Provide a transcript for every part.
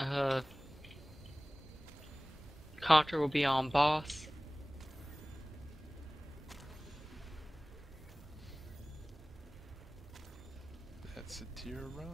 Uh, Contra will be on boss. That's a tier run.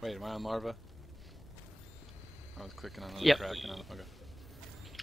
Wait, am I on larva? I was clicking on another Yep. Kraken. on- Okay.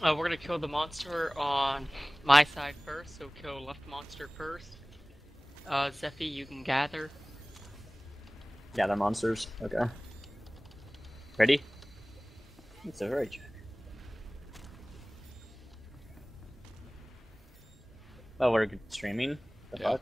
Uh, we're gonna kill the monster on my side first, so kill left monster first. Uh, Zephy, you can gather. Gather monsters. Okay. Ready? It's a very check. Oh, we're streaming? The Yeah. fuck?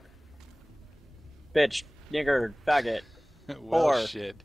Bitch, nigger, faggot, well, Four. shit.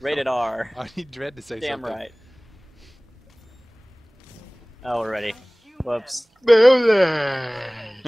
rated R. I need Dread to say Damn something. right. Oh, we're ready. Whoops. I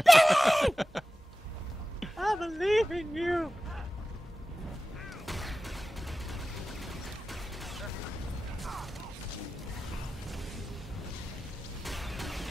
believe in you!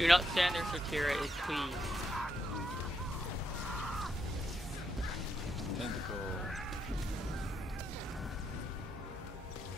Do not stand there, Satira, is please. Tentacle.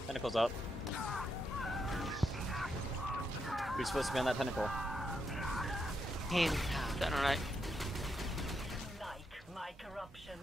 Tentacle's up. Who's supposed to be on that tentacle? Hands Is that alright? like my corruption.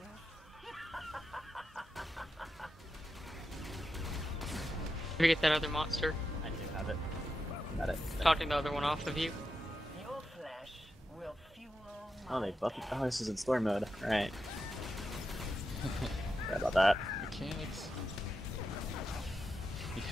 Did we get that other monster? I do have it. Got it. Talking the other one off of you. Oh, they buffed. Oh, this is in story mode. Right. Forgot about that. Mechanics.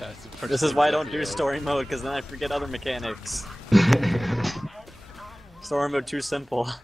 Yeah, it's a This is why I don't good do story mode, because then I forget other mechanics. story mode too simple. behold.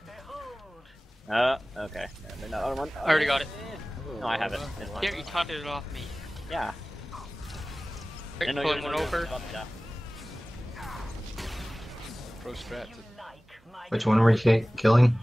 Uh, okay. Yeah, then the other one. I already got it. No, I have it. Here, you taunted it off me. Yeah. Right, pulling one over. Yeah. Pro strat. You like my Which one were you killing?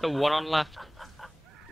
The one on left.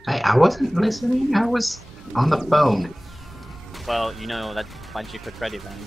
I, I wasn't listening. I was on the phone. Well, you know that finds you quick ready then.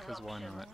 Because why not?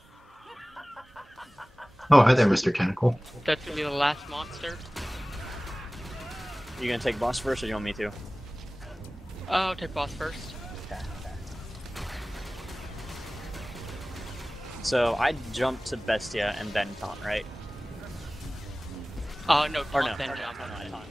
Oh, hi there, Mr. Tentacle. That's gonna be the last monster. You gonna take boss first, or you want me to? Oh, I'll take boss first. So I jumped to Bestia and then taunt, right? Oh, no, Or taunt no? then or jump. no, no, I taunt.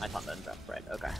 I taunt then jump, right? Okay.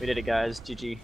We did it, guys. GG.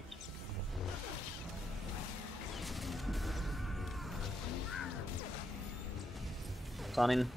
Taunting.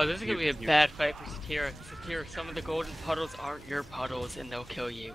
Oh, this is gonna You- be a you- bad fight for Satira. Satira, some of the golden puddles aren't your puddles and they'll kill you.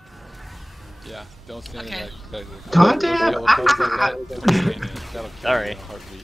Yeah, don't stand Okay. in that. that, that Taunt those him! yellow poles like that. Don't stand in. That'll Sorry. you in a.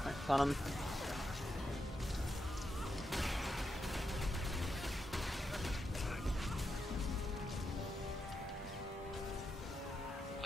Alright, him.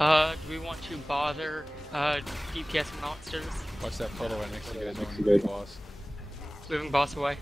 Uh, do we want to bother, uh, DPS monsters? Watch that puddle right next to you guys on the boss. Moving boss away.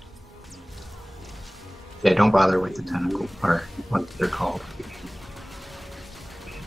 Yeah, don't bother with the tentacle, or what they're called.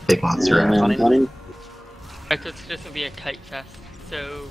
Big monster. Yeah, ass. taunting. Right, so it's just gonna be a kite fest. So,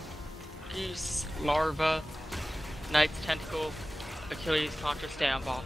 Goose, Larva, Knight's Tentacle, Achilles, Contra, stay on boss.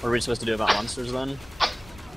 What are we supposed to do about monsters then?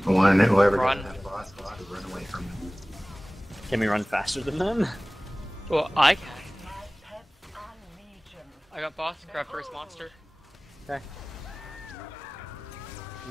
I want to know whoever Run. that boss has to run away from him. Can we run faster than them? Well, I can. My pets are legion. I got boss, grab first monster. Okay.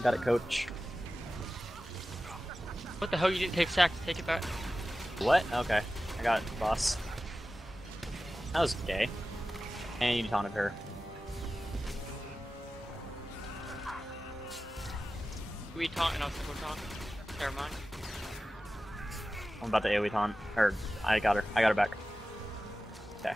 Got it, coach. What the hell, you didn't take sacks, take it back. What? Okay. I got boss. That was gay. And you taunted her. We taunt and I'll single taunt. Never mind. I'm about to AoE taunt. Or, I got her. I got her back. Okay.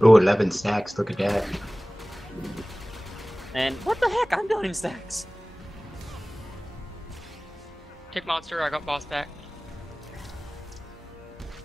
Oh, 11 stacks. Look at that. And what the heck? I'm building stacks. Take monster, I got boss back.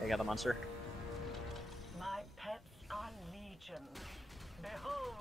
I got the monster.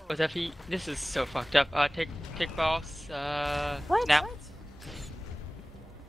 My pets are Was that he? This is so fucked up. Uh, take, take boss. Uh, What? now. What?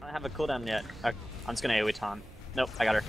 I don't have a cooldown yet. I'm just gonna AoE taunt. Nope, I got her.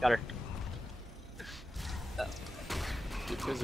Got her.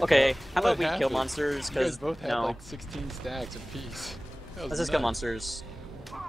Okay, how about we kill happened? monsters? You guys Because both had no, like 16 stacks apiece. That was let's just kill monsters.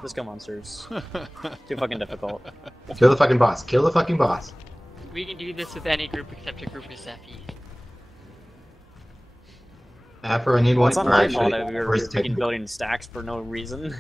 Let's kill monsters. Too fucking difficult. Kill the fucking boss. Kill the fucking boss. We can do this with any group except a group of Zephy. Afro, I need Well, one. it's not or my actually, fault that we were where's freaking technical? building stacks for no reason.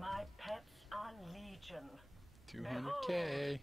My pets are legion. 200k.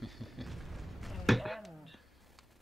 In the end,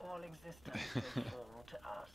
all existence will fall to us.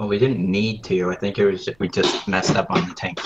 Well, we didn't need to. I think it was we just messed up on the tank.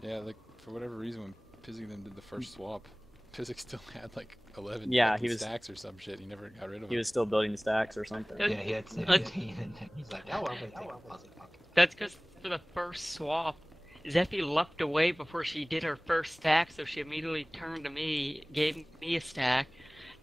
Yeah, like for whatever reason, when Pizzington did the first swap, Pizzic still had like 11 Yeah, he was- stacks or some shit. He never got rid of He them. was still building stacks or something. Yeah, he had. Let's- he's like, oh, well, wait, oh, well, fuck. That's because for the first swap, Zephy leapt away before she did her first stack, so she immediately turned to me, gave me a stack.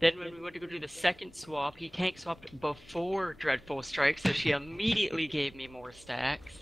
Then when we went to go do the second swap, he tank swapped before Dreadful Strike, so she immediately gave me more stacks.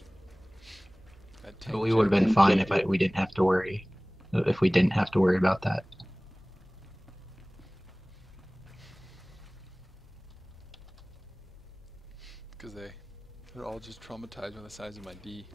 But we would have been fine if I, we didn't have to worry. If we didn't have to worry about that. Because they, they're all just traumatized by the size of my D.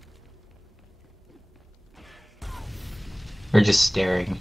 They're just staring.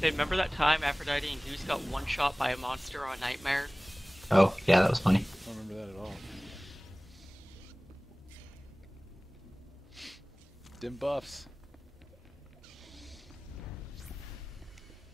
Hey, remember that time Aphrodite and Goose got one shot by a monster on Nightmare? Oh, yeah, that was funny. I don't remember that at all. Dim buffs.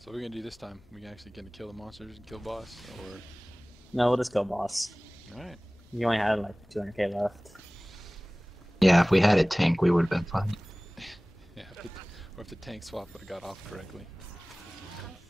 So what are we gonna do this time? We can actually gonna kill the monsters and kill boss, or No, we'll just go boss. all right? You only had like 200k left. Yeah, if we had a tank, we would have been fine. Yeah, if the, or if the tank swap would have got off correctly.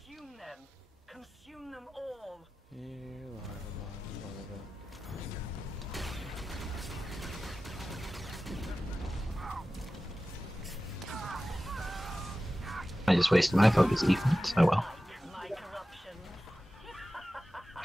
Consume them. Consume them I just wasted my focus defense. Oh well.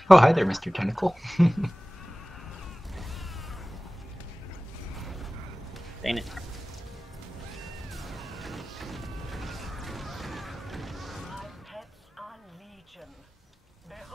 Oh, hi there, Mr. Tentacle. Dang it.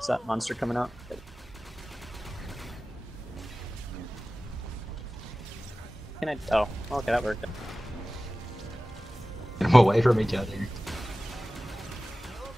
Is that monster coming out? Can I? Oh, okay, that worked. Get them away from each other. Your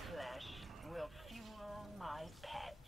flesh will fuel my pets.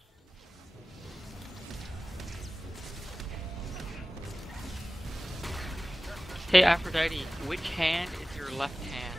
Hey Aphrodite, which hand is your left hand?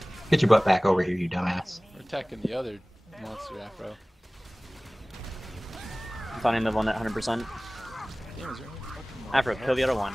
Get your butt back over here, you dumbass. We're attacking the other monster afro. I'm finding the one at 100%. Damn, is there any Afro, kill the other one.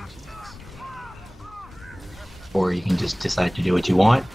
Or you can just decide to do what you want.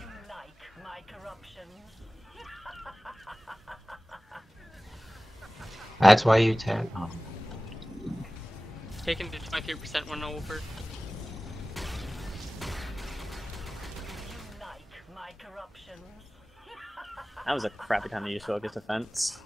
You like my corruptions. That's why you attack. Um, Taking the 23% one over. You like my corruptions. That was a crappy time to use focus defense.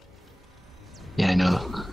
yeah, I know.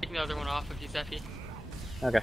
Taking the other one off of you, Zephy. Okay.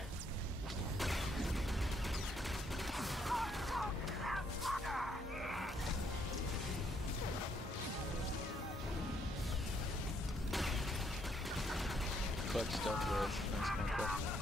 Clutch stuff, Rez. Nice conquest.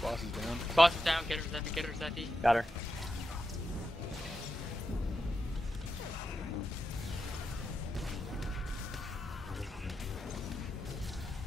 Boss is down. Boss is down, get her Zephy, get her Zephy. Got her.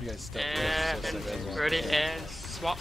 You guys stuck eh, And, Rez. So sick as well. ready, and eh, swap.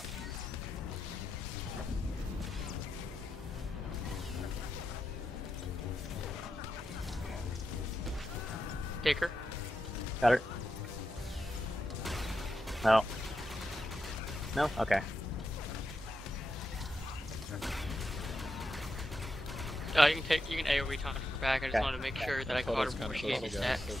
Back. I just Okay. wanted to make sure that I caught it her before she gave me close together, stacks.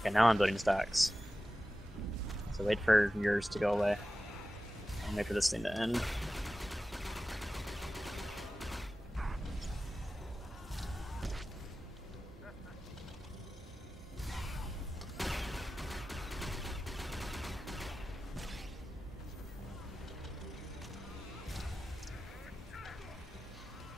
Okay, now I'm building stacks. So wait for yours to go away. And wait for this thing to end.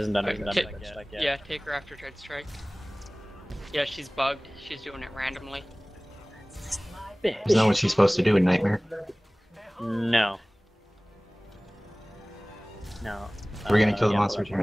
She hasn't done Alright, anything ta- like, like yet. Yeah, take her after Dread Strike. Yeah, she's bugged. She's doing it randomly. Bitch. Isn't that what she's supposed to do in Nightmare? No. No. We're gonna Uh, kill the yeah, monsters that or.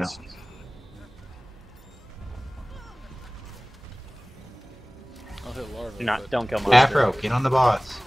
I'll hit larva. Do not, but don't kill monsters. Afro, get on the boss.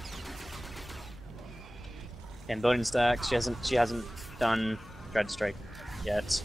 And building stacks. She hasn't. She hasn't done Dread Strike yet.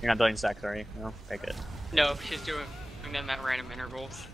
You're not building stacks, are you? No. Okay, good. No, she's doing them at random intervals.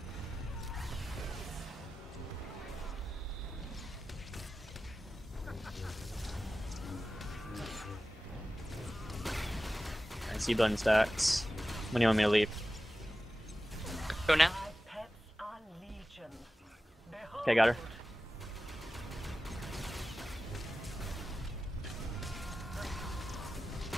I see building stacks. When do you want me to leave? Go now. Pets are legion. Okay, got her.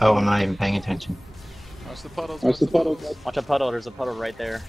Oh, I'm not even paying attention. Watch the puddles. Watch the puddles. Watch a puddle. There's a puddle right there.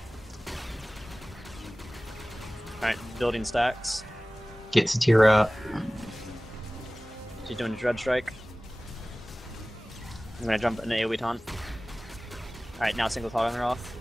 All right, building stacks. Get Satira up. She's doing a dread strike. I'm gonna jump an AoE taunt. Alright, now single toggle her off.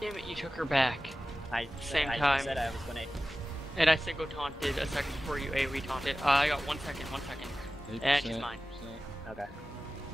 Damn it, you took her back. I, Same I time. said I was gonna. And I single taunted a second before you AoE taunted. Uh, I got one second, one second. And she's mine. Okay.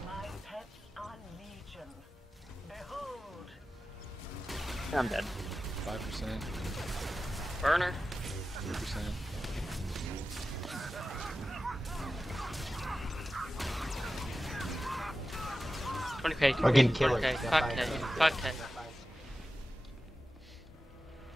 My pets are legion. Behold. I'm dead. Five percent. Burner. Three percent. Twenty K. Fucking kill her. 5K, 5K, 5K.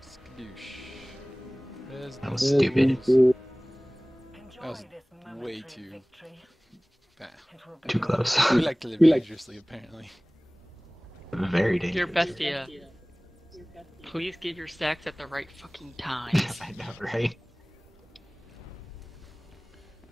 Skadoosh. That was stupid. Enjoy was way too- victory. Bah. It will be Too close. We like to live We like- dangerously, apparently. Very dangerous. Your uh, bestia. Please give your stacks at the right fucking time. I know, right?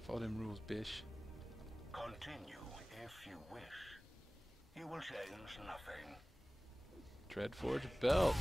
Follow them rules, bish. Continue if you wish. You will change nothing. Dreadforge belt.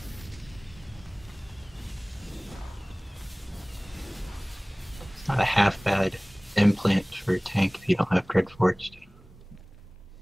It's not a half bad implant for a tank if you don't have Dreadforged.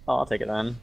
Oh, I'll take it then.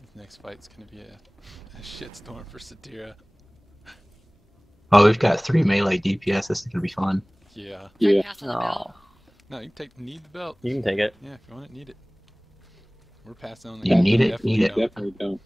This next fight's gonna be a, a shitstorm for Satira. Oh, we've got three melee DPS. This is gonna be fun. Yeah. Yeah. Pass on the belt. Oh, No, you can take need the belt. you can take it. Yeah, if you want it, need it. We're passing on the. You need it, Definitely need it. Definitely don't.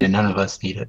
And none of us need it.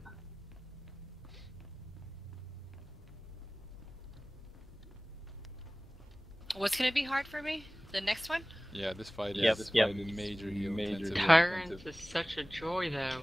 What's gonna be hard for me? The next one? Yeah, this fight is Yep, this yep. fight is major heal Major intensive. heal. Tyrans is such a joy, though.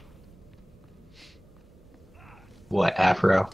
What, Afro?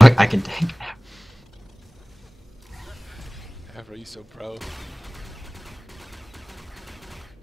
I I can tank Afro. Afro, you so pro.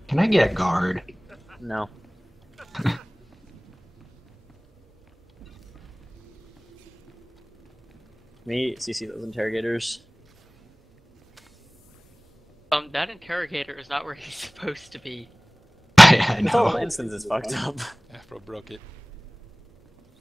Can I get a guard? No. Me, CC those interrogators. Um, that interrogator is not where he's supposed to be. I This whole instance is fucked up. Afro broke it.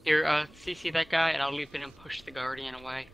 Here, uh, CC that guy, and I'll leap in and push the guardian away.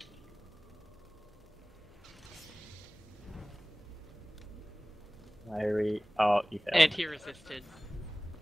Irie. Oh, you failed. And he resisted.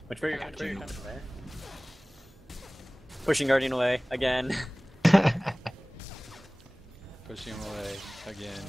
Which way you're which way you're coming there? Pushing Guardian away again. Pushing him away again.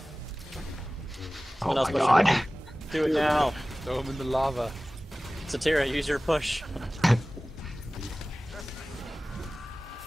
Oh Someone else my push him. god. Do it now. Throw him in the lava. Satira, use your push.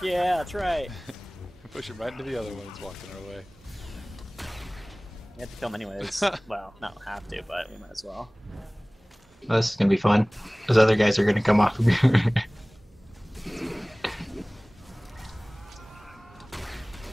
Yeah, that's right. Push him right into the other ones walking our way. We have to kill him anyways. well, not have to, but we might as well. Well, this is gonna be fun. Those other guys are gonna come off of me.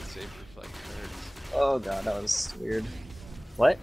Save reflect hurts. Oh god, that was weird. What?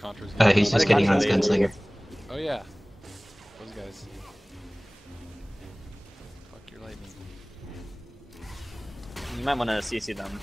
Contra's uh, he's just getting on his gunslinger. Oh yeah. Those guys. Fuck your lightning. You might want to CC them.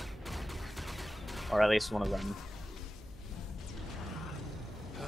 Or at least one of them.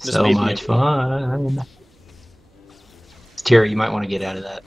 Just So much me. fun. Tira, you might want to get out of that.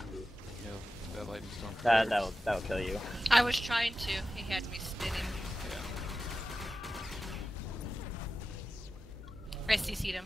Yo, that lightning storm. That that'll that'll kill you. I was trying to. He had me spinning. I CC'd him.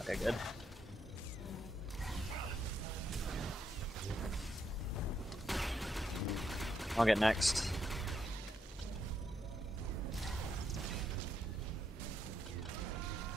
Okay, good. I'll get next.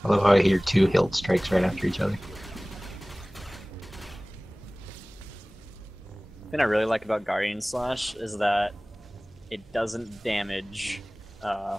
I love how I hear two hilt strikes right after each other. The thing I really like about Guardian Slash is that it doesn't damage uh,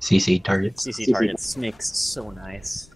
CC targets. CC targets. Makes so nice.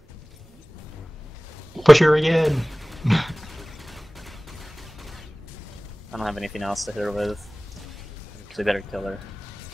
Push her again. I don't have anything else to hit her with, so we better kill her.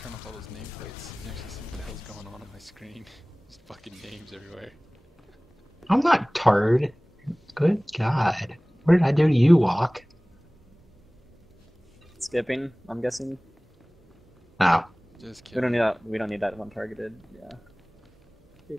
Turn off all those nameplates. You actually see what the hell's going on on my screen. Just fucking names everywhere. I'm not tired. Good God. What did I do to you, Walk? Skipping, I'm guessing. Oh. Just kidding. We don't need that. We don't need that one targeted. Yeah. Is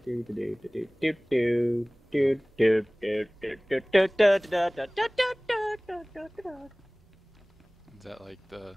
that like the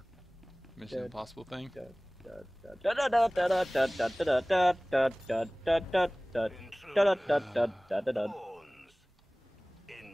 Mission Impossible thing?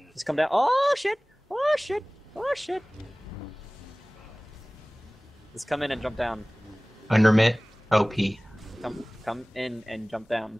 Let's come down. Oh shit! Oh shit! Oh shit! Let's come in and jump down. Undermit. OP. Come, come in and jump down,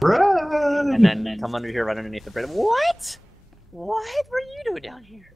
Run! and then come under here, right underneath the bridge. What? What were you doing down here?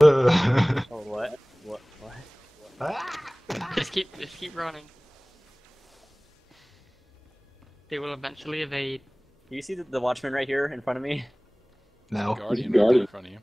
Uh, Oh what? What? What? ah! Just keep, just keep running. They will eventually evade. Do you see the, the watchman right here in front of me? no. Guardian right in front of you.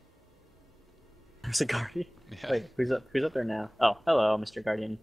There's a guardian. Yeah. Wait, who's up? Who's up there now? Oh, hello, Mr. Guardian.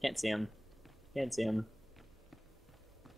Can't see him. Can't see him.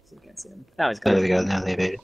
Still can't see him. Now he's There gone. they go. Now they evaded.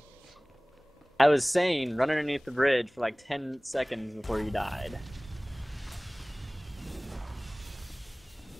I was saying, run underneath the bridge for like 10 seconds before you died.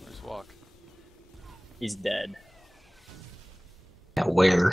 Just walk. He's dead. Yeah, where?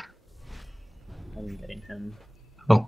I'm getting him. Oh.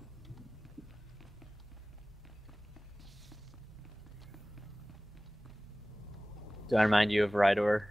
Do I remind you of Rydor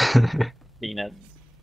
being a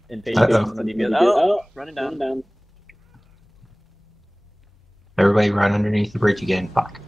impatient Uh-oh. on the DPS? Oh, oh running down. Everybody run underneath the bridge again. Fuck.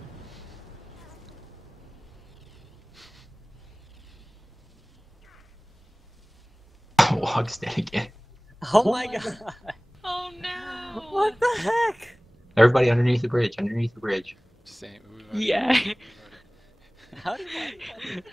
Walk's dead again. Oh my god! Oh no! What the heck? Everybody underneath the bridge. Underneath the bridge. Just saying. we- we- Yeah. How did I?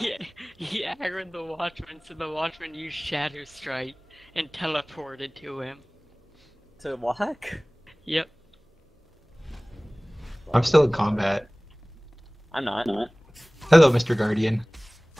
yeah, he aggroed the watchman, so the watchman used Shadow Strike and teleported to him. To walk? Yep. I'm still in combat. I'm not. not. Hello, Mr. Guardian.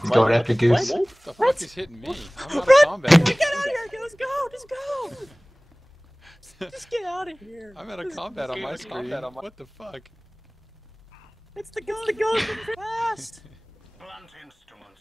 He's going after Goose. What? The fuck What? is hitting me? I'm out Run! of combat. Get out of here! Let's go! Just go! Just get out of here! I'm out of combat on my screen. What the fuck? It's the ghost! The ghost! is fast! Blunt instruments.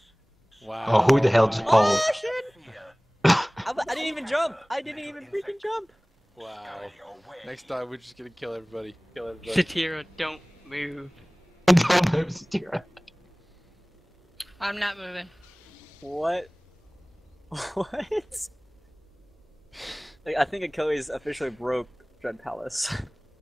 Wow. Oh, who the hell just called? Oh shit! I, I didn't even jump! I didn't even freaking jump! Wow. Next time we're just gonna kill everybody. Kill everybody. Satira, don't move. Don't move, Satira. I'm not moving. What? What? Like, I think Achilles officially broke Dread Palace.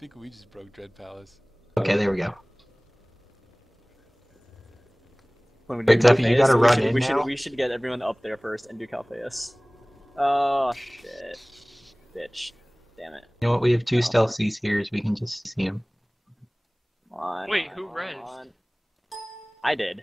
I think we just broke Dread Palace. Okay, there we go. When we Wait, do you gotta we run should, in we now? Should, we should get everyone up there first and do Calphayus. Oh shit. bitch. Damn it. You know what? We have two stealth C's here, so we can just see him. Come on. Wait, who res? on. I did.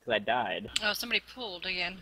Because I died. Oh, somebody pulled again.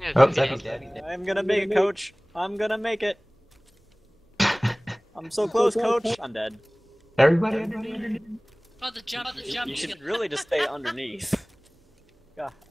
Yeah, Oh, it's Zephy's okay. dead. I'm gonna make it, coach. I'm gonna make it. I'm so close, coach. I'm dead. Everybody underneath. Oh, the jump, the jump. You should really just stay underneath. Gosh.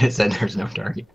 It said there's no target.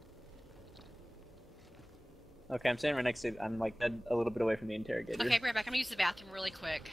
Okay, I'm standing right next to. I'm like dead a little bit away from the interrogator. Okay, be right back. I'm gonna use the bathroom really quick.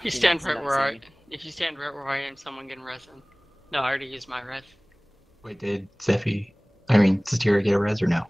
If you stand right where I, if you stand right where I am, someone can res him. No, I already used my res. Wait, did Zephy, I mean, Satira get a res or no?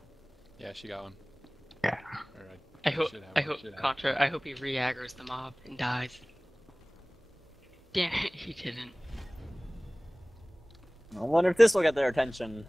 Yeah, she got one. Yeah. Alright. I hope, I hope. Contra, I hope he re-aggroes the mob and dies. Damn it, he didn't. I wonder if this will get their attention.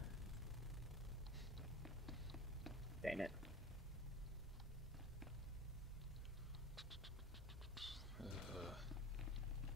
Dang it.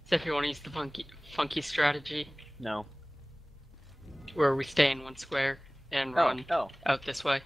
So if you want to use the funky, funky strategy, No. where we stay in one square and Oh, run oh. out this way.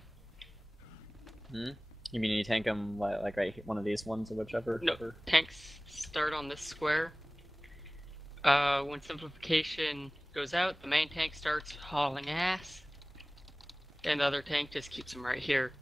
Hmm? You mean you tank them like, like right here, one of these ones or whichever? No, whichever? tanks start on this square. Uh, when simplification goes out, the main tank starts hauling ass, and the other tank just keeps them right here.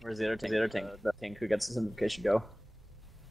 Where's the other tank? The other tank. the tank who gets the simplification go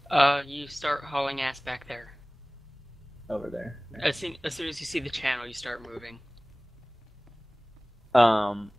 Uh, you start hauling ass back there. Over there. As soon as, soon as you see the channel, you start moving. Um.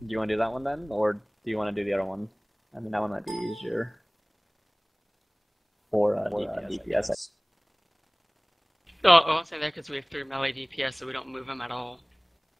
Do you want to do that one then, or do you want to do the other one? I mean, that one might be easier. For uh, For, uh, DPS. DPS. Oh, I won't say that because we have three melee DPS, so we don't move them at all.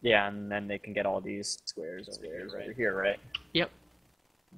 Yeah, and then they can get all these squares over here, right? Here, right? Yep.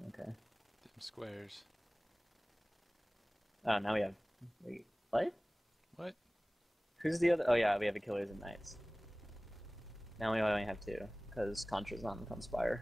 Okay. Them squares. Oh, now we have. Wait, what? What? Who's the other? Oh yeah, we have the killers and knights. Now we only have two because Contra's on Conspire.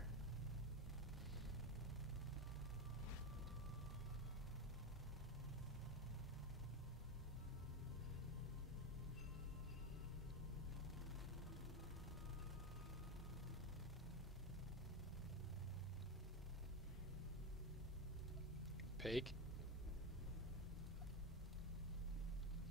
Pake?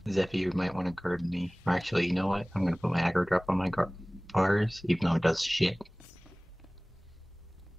Zephy, you might want to guard me. Or actually, you know what? I'm gonna put my aggro drop on my guard bars, even though it does shit.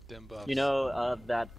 Them buffs. You know uh, that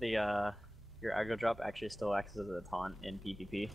the uh, your aggro drop actually still acts as a taunt in PvP.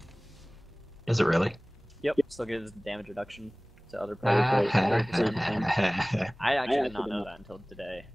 Does it really? Yep. Still gives damage reduction to other Ah, players. ha. I actually I did not know did that until today.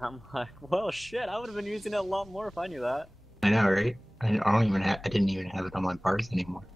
I'm like, well, shit. I would have been using it a lot more if I knew that. I know, right? I I don't even have. I didn't even have it on my bars anymore.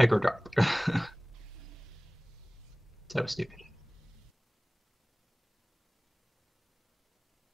Aggro drop. so stupid.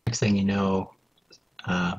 Next thing you know, uh,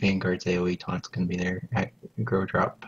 Vanguard's AoE taunt's gonna be there. Aggro drop.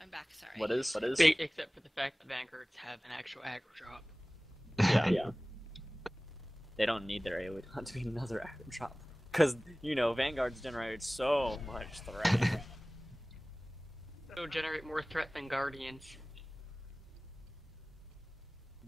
I'm back. Sorry. What is? What is? Except for the fact that Vanguards have an actual aggro drop. Yeah. Yeah. They don't need their AoE taunt to be another aggro drop. Because, you know, Vanguards generate so much threat. It'll generate more threat than Guardians.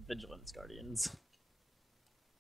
Vigilance Guardians.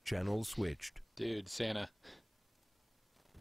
Channel switched. Dude, Santa.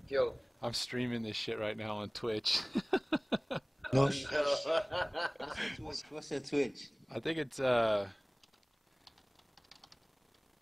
Yo. I'm streaming this shit right now on Twitch. No. what's, what's your Twitch? I think it's, uh.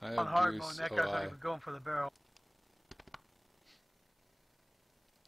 I have On hard Goose mode, that guy's not OI. even going for the barrel.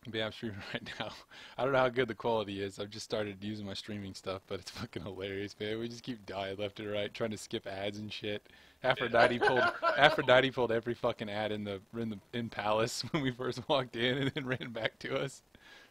But yeah, I'm streaming right now. I don't know how good the quality is. I've just started using my streaming stuff, but it's fucking hilarious, man. We just keep dying left and right, trying to skip ads and shit. Aphrodite pulled Aphrodite pulled every fucking ad in the in the in Palace when we first walked in, and then ran back to us.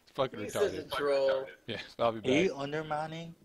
It's fucking He's such a retarded. troll. Yeah, I'll be Are back. you undermining?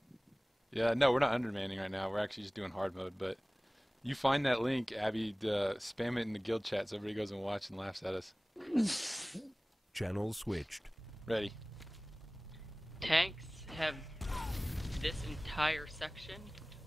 Yeah, no, we're not undermanning right now. We're actually just doing hard mode. But you find that link, Abby, uh, spam it in the guild chat so everybody goes and watch and laughs at us. Channel switched. Ready. Tanks have this entire section.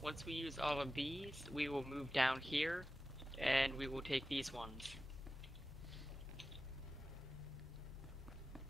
Once we use all of these, we will move down here, and we will take these ones.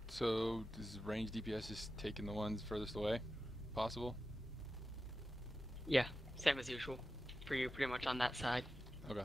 So, does range DPS just taking the ones furthest away? Possible? Yeah, same as usual. For you, pretty much on that side. Okay.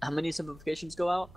How many simplifications go out?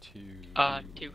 Two. Uh, two.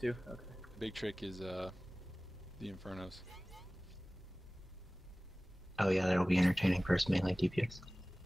Two. Okay. Big trick is uh, the Infernos. Oh yeah, that'll be entertaining for us melee DPS.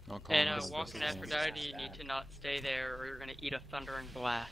I'll And them uh, as- Walking Aphrodite, you need to not stay there, or you're gonna eat a thundering blast.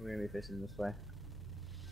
We're gonna be facing this way.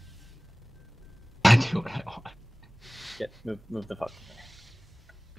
I do what I want. Get move move the fuck.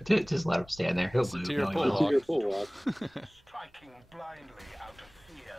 Just, just let him stand there. He'll It's a move. tier No, he pull won't. Striking blindly out of fear.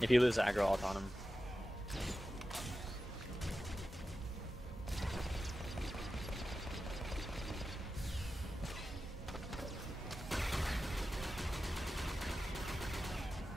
If you lose aggro, I'll taunt him.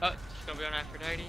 Oh, just gonna be on Aphrodite.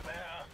Spare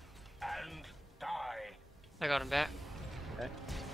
and die. I got him back. Okay.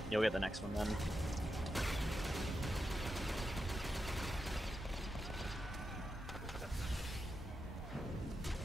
You'll get the next one then.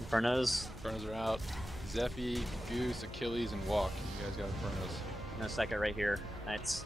Infernos. Infernos are out. Zephy, Goose, Achilles, and Walk. You guys got Infernos. I'm gonna stack it right here. Knights.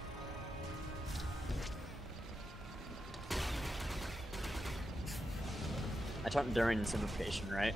I taunt during simplification, right?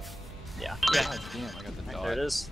Yeah. Yeah. God damn, I got the Right, dot. there it is.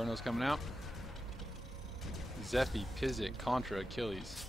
Inferno's coming out. Zephy, Pizzit, Contra, Achilles.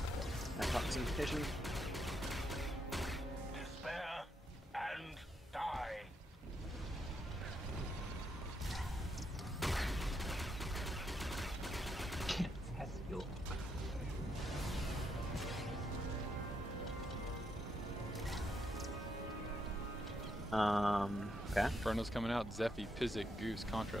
Coming out. Zephy, Pizzit, Goose, Contra.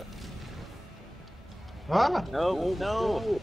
Ah! No, no.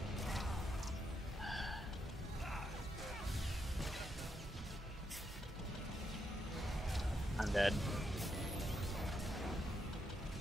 I'm dead.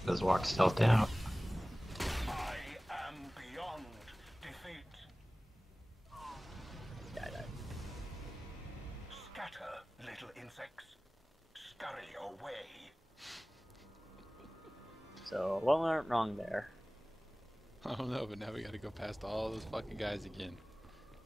Those walk stealth out.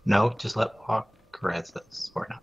No, just let walk res this, or not.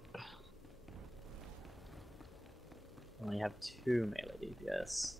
Only have two melee DPS.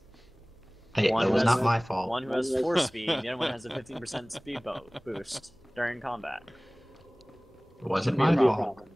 Hey, One that was not a- my fault. One who has force speed, the other one has a 15% speed boost during combat. It wasn't my fault. problem.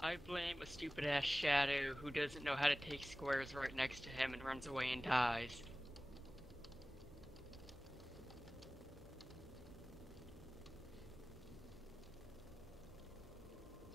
I blame a stupid ass shadow who doesn't know how to take squares right next to him and runs away and dies.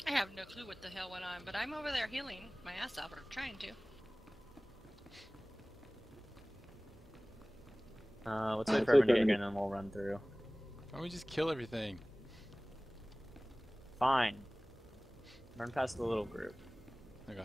I have no clue what the hell went on, but I'm over there healing my ass off, or trying to. Uh, let's wait for everyone to get in and then we'll run through. Why don't we just kill everything? Fine. Run past the little group. Okay.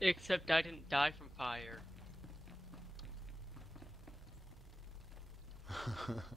Except I didn't die from fire.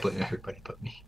I blame everybody but me.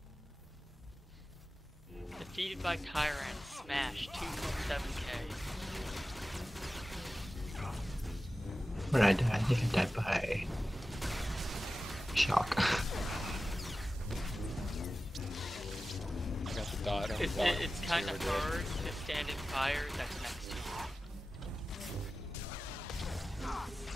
Defeated by Tyrant, smash 2.7k. When I die, I think I died by shock. I got the dot. on It's, Walk. it, it's kind of hard to stand in fire that's next to you.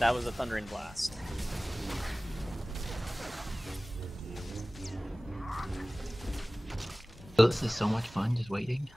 That was a thundering blast. This is so much fun just waiting.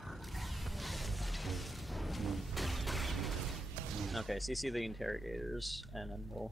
Okay, CC the interrogators, and then we'll.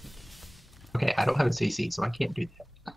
Okay, I don't have a CC, so I can't do that.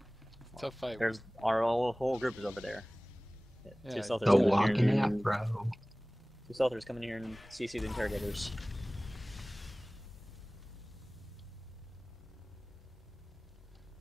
Tough fight. There's our whole, whole group is over there. Yeah, two stealthers The coming walking here. app, bro. Two stealthers coming here and CC the interrogators.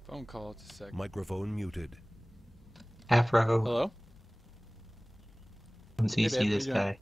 Phone call. Just a sec. Microphone muted. Afro, Hello. come Hey, CC babe, this how you doing? guy.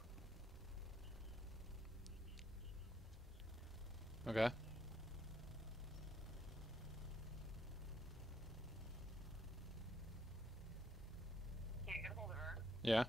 Okay. Yeah.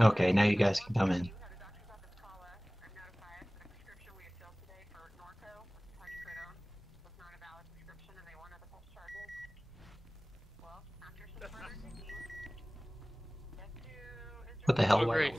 Okay, now you guys can come in. What the hell? Oh, Why- great.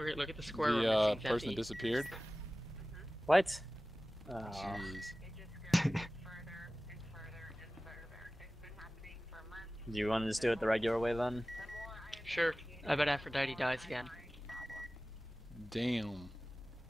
Okay, look at the square. The uh, person that disappeared. What? Oh, Jeez. do you want to just do it the regular way then? Sure. I bet Aphrodite dies again. Damn.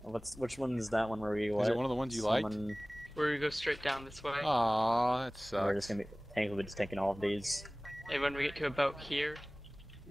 What's which one is that one where we? Is it one of the ones you liked? Someone- Where we go straight down this way. Aw, that sucks. We're just gonna be. Tank will be just taking all of these. And when we get to about here,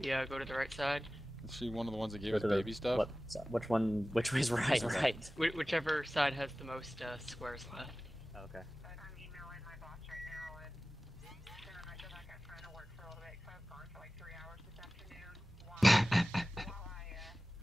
yeah, go to the right side. Is she one of the ones that gave Go us the- baby stuff? What? Which one? Which way's right? Right. Whichever side has the most uh, squares left.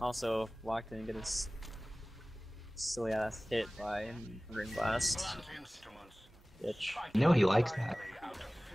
Also, walked in and get his silly ass hit by Ring Blast. Blunt instruments. Bitch. You know he likes that.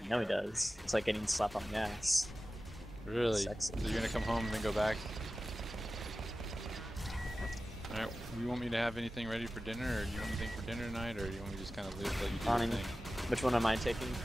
I know he does. It's like getting slapped on the ass. Really? Sexy. So you're gonna come home and then go back? Alright, you want me to have anything ready for dinner, or do you want anything for dinner tonight, or do you want me to just kind of live, let you do Awning. your thing? Which one am I taking? Is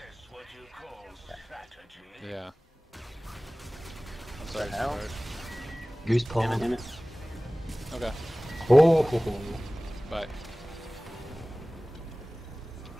this what you call strategy? Yeah. I'm the sorry, hell? sweetheart. Goose Damn it, damn it. Okay, Oh, ho, ho. bye.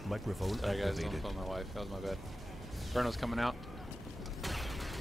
Microphone Sorry guys, I was on phone my wife. That was my bad. Inferno's coming out.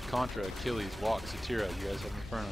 Contra, Achilles, Walk, Satira. You guys have Infernos.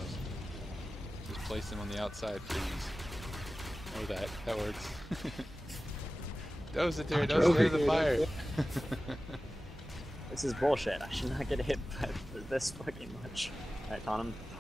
Just place them on the outside, please. Or that. That works. That was Satira. That was the fire. This is bullshit. I should not get hit by this fucking much. Alright, Tottenham. You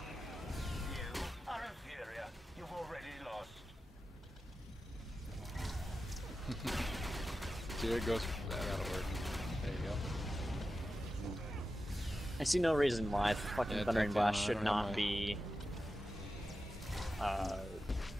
Satira goes. That, that'll work. There you go. I see no reason why fucking Yeah, Thundering Tecton, Blast should don't have not my- be uh,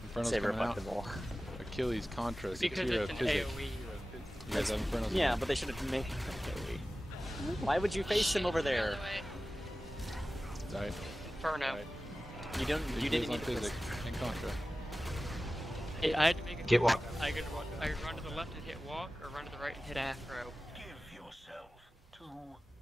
Inferno's saber coming Achilles, Contra, Because Satira, it's an AoE. You guys have Infernos? Yeah, but they should have made it Why would you face him over there? other way. Sorry. Inferno. Sorry. You don't. You didn't on need to. Physic and Contra. Hey, I had to make a Get walk. I could walk, I could run to the left and hit walk, or run to the right and hit afro. Give yourself to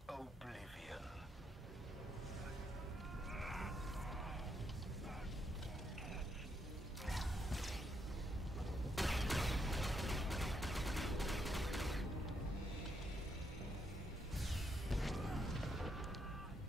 oblivion.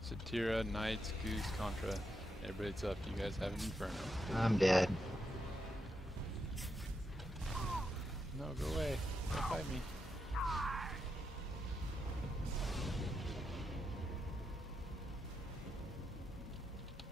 Satira, Knights, Goose, Contra. Everybody's up. You guys have an Inferno. I'm dead. No, go away. Don't fight me.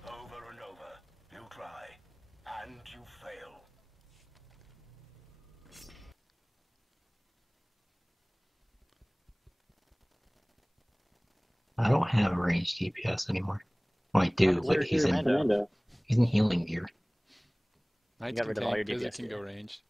Over and over. You try. And you fail. I don't have a ranged DPS anymore. Well, I do, but he's in Commando. he's in healing gear. I got can rid of all tank, your Physic DPS can go gear.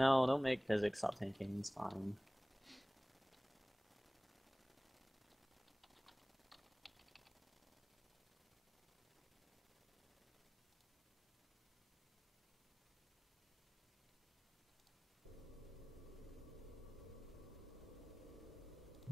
No, don't make physics stop thinking, it's fine.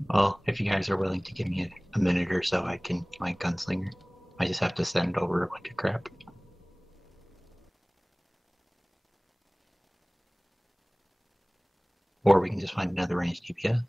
Well, if you guys are willing to give me a, minute or so, I can my gunslinger. I just have to send over a bunch of crap. Or we can just find another ranged DPS.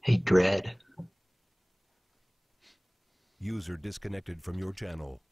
hey, Dread. User disconnected from your channel.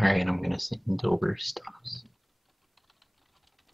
Alright, I'm gonna send over stuffs.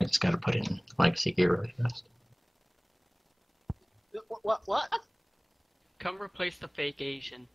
I just gotta put in legacy gear really fast. What? What? what? Come replace the fake Asian.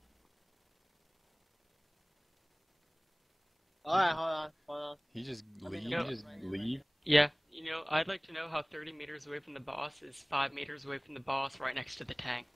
All right, hold on, hold on. He just I leave. mean, He just leave. Yeah, you know, I'd like to know how 30 meters away from the boss is 5 meters away from the boss right next to the tank.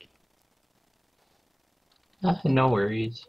Uh, no worries.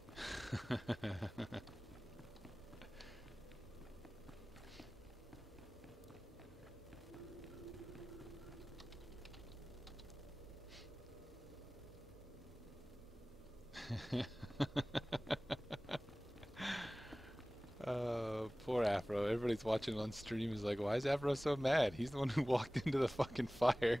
Uh, poor Afro. Everybody's watching on stream is like, why is Afro so mad? He's the one who walked into the fucking fire.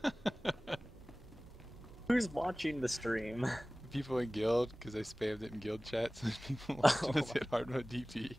Who's watching the stream? people in guild, because I spammed it in guild chat, so people watching us hit hard mode DP.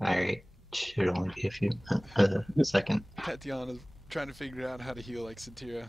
Alright, should only be a few uh, a second. Tatiana's trying to figure out how to heal like Satira.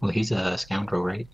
Well, he's a scoundrel, right?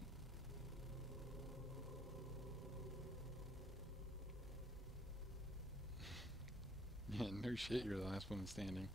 Yeah, no shit, you're the last woman standing.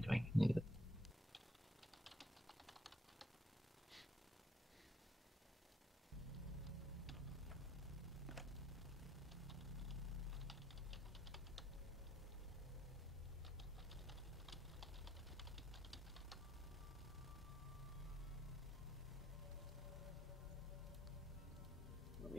Do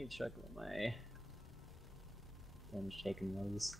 me check what my damage taken was.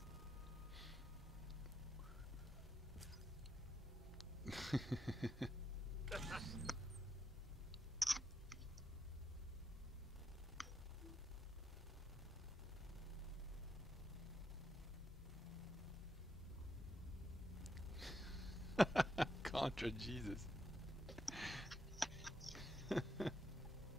Contra Jesus.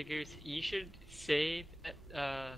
Hey, hey Goose, you should save uh,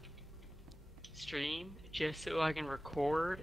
stream just so I can record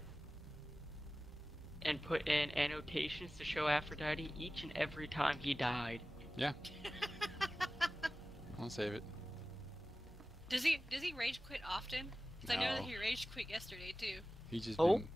and put in annotations to show Aphrodite each and every time he died. Yeah. I'll save it. Does he does he rage quit often? 'Cause I know that he rage quit yesterday too. He's just Oh. been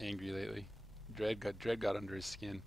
angry lately. Dread got Dread got under his skin.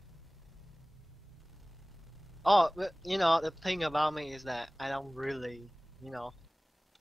Oh, you know, the thing about me is that I don't really, you know,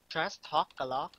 trash talk a lot.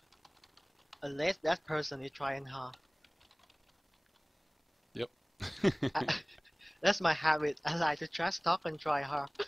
Unless that person is trying hard. I, that's my habit. I like to trash talk and try hard.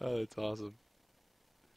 oh, that's awesome.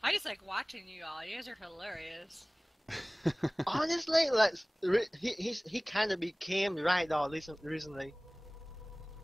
I just like watching you all. You guys are hilarious. Honestly, like re- he he's, he kind of became right now recent, recently.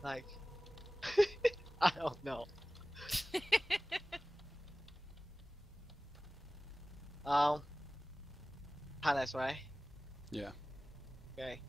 Like, I don't know. Um, Palace, right? Yeah. Okay.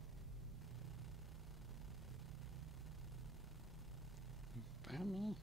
Bam.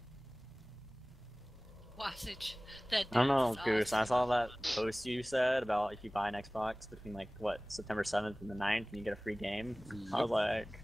Wasage. That I don't know, dance is Goose. I saw that post you said about if you buy an Xbox between like what September 7th and the 9th, and you get a free game. I was like,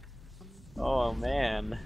oh man,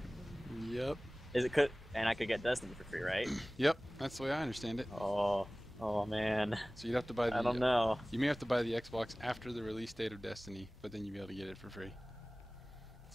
Yep. is it could? And I could get Destiny for free, right? Yep. That's the way I understand it. Oh, oh man, So you'd have to buy the. I don't know. You may have to buy the Xbox after the release date of Destiny, but then you'd be able to get it for free.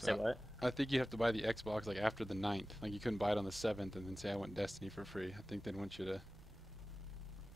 So Say what? I think you'd have to buy the Xbox like after the 9th. Like you couldn't buy it on the 7th and then say I want Destiny for free. I think they'd want you to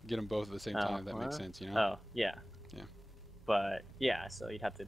get them both at the same Oh, time. If that makes oh, sense, you know? Oh, yeah. Yeah. But yeah, so you'd have to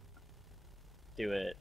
do it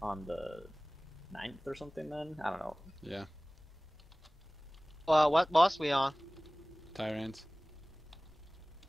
on the 9th or something. Then I don't know. Yeah, Well, what boss we on? Tyrans.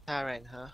Tyrant, huh?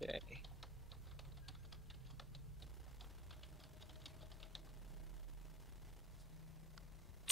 Okay.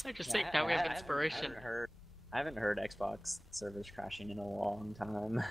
I just Yeah, think I- now we I- have I haven't- inspiration. I haven't heard. I haven't heard Xbox servers crashing in a long time.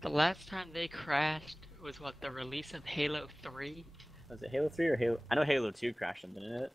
The last time they crashed was what the release of Halo 3. Was it Halo 3 or Halo? I know Halo 2 crashed them, didn't it?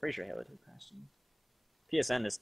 Pretty sure Halo 2 crashed them. PSN is.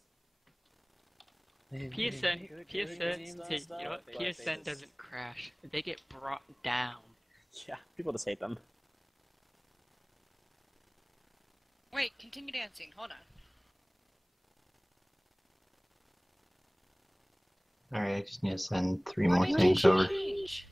PSN, PSN, see, you know? PSN doesn't crash. They get brought down. Yeah, people just hate them. Wait, continue dancing. Hold on. Alright, I just need to send three Why more things over. change?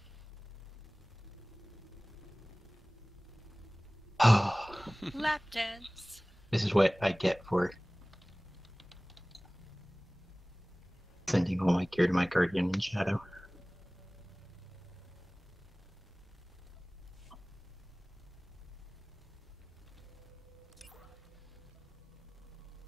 Lap dance. this is what I get for sending all my gear to my guardian in shadow.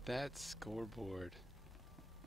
That scoreboard.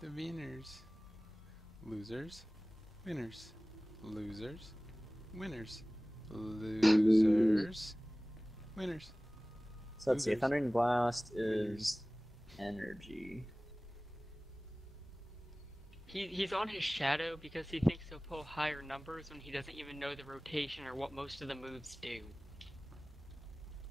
The winners. Losers. Winners. Losers. Winners. Losers. Winners. So let's see. Losers. Thundering Blast is energy. He, he's on his shadow because he thinks he'll pull higher numbers when he doesn't even know the rotation or what most of the moves do.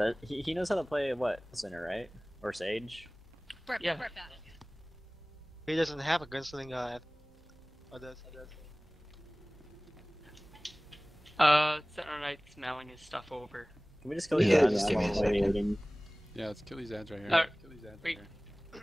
That he, he knows how to play what Sinner, right? Or Sage. Brett, Yeah. Brett, Brett. He doesn't have a gunslinger. at- Or does? Uh, Sentinel Knight's mailing his stuff over. Can we just kill these Yeah, guys just give me a while second. waiting? Yeah, let's kill these ads right here. Uh, kill these ads wait. right here.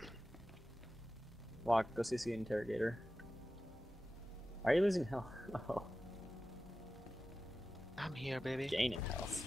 Walk, go see the interrogator. Are you losing health? Oh, I'm here, baby. gaining health.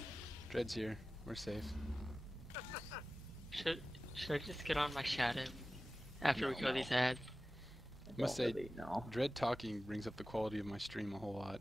Dread's here. We're safe. Should should I just get on my shadow after we No, kill no. these ads? I Must say- really know. Dread talking brings up the quality of my stream a whole lot.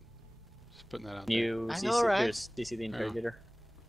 Just putting that out there. You I know, right? Goose, DC the interrogator.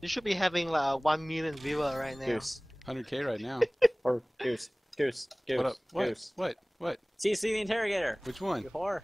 You should be having like a one million viewer right now. Goose. 100k right now. Or Goose. Goose. Goose. what up? What? Goose. What? What? CC the interrogator. Which one? You whore.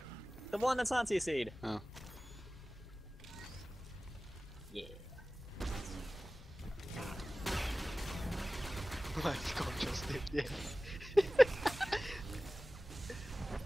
The one that's not CC'd. Oh. Yeah. My God, just did, yeah.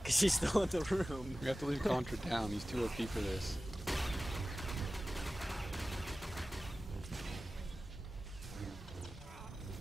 Cause she's still in the room. We have to leave Contra down. He's too OP for this.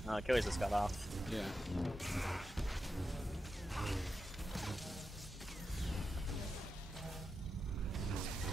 Oh, Achilles just got off. Yeah.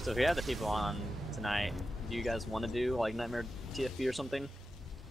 So if we have the people on tonight, do you guys want to do like Nightmare TFB or something?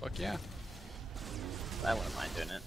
Fuck yeah. I wouldn't mind doing it.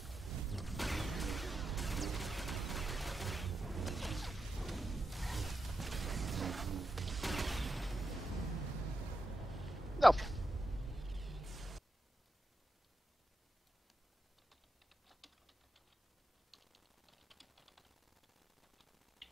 No.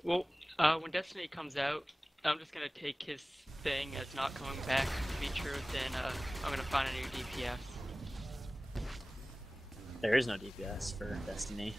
Well, uh, when Destiny comes out, I'm just gonna take his thing as not coming back to be true. Then uh, I'm gonna find a new DPS. There is no DPS for Destiny.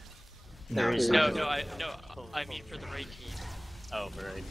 No, There is No, no, I no, I mean for the raid team. Oh, for raid team.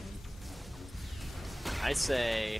I say.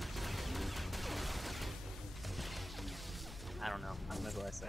I don't know. I don't know who I say.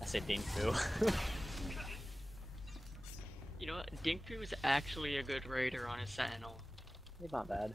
I say Dinku. You know what? Dinkfu is actually a good raider on his Sentinel. He's not bad.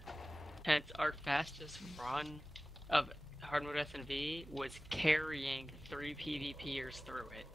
Hence, our fastest run of hard mode SNV was carrying three PvPers through it.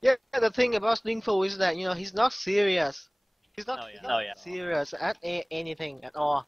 Yeah, the thing about Stingful is that you know he's not serious. He's not, Oh, yeah. he's not Oh, yeah. serious at a- anything at all.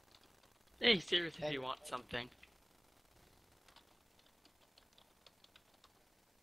Hey, serious if you want something.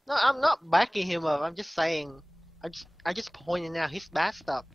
No, I'm not backing him up. I'm just saying. I just I just pointing out his bad stuff.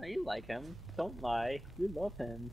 Oh, you like him. Don't lie. You love him.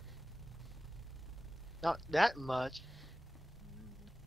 Not that much.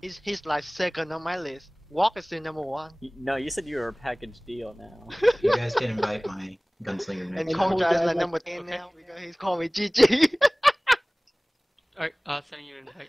He's he's like second on my list. Walk is still number one. No, you said you were a package deal now. You guys can invite my gunslinger And next time. Contra is like number 10 now because he's calling me GG. Alright, I'll send you an invite.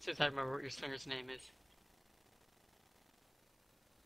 Since I remember what your singer's name is.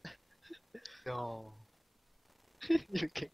no. you can.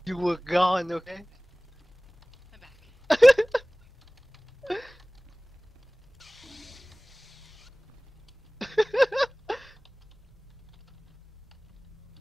You were gone, okay? I'm back.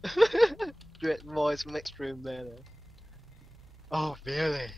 Dread voice makes room better. Oh, really?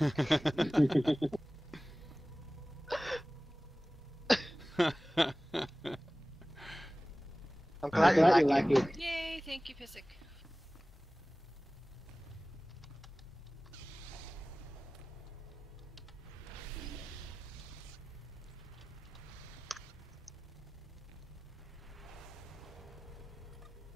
I'm glad, you like it. Yay, thank you, Physic.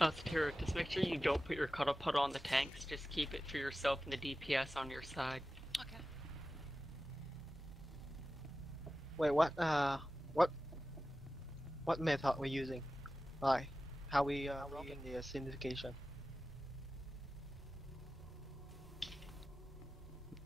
Uh, Satira, just make sure you don't put your cuddle puddle on the tanks. Just keep it for yourself and the DPS on your side. Wait, what? Uh, what? What method we're using? Like, how we uh, working the uh, simplification?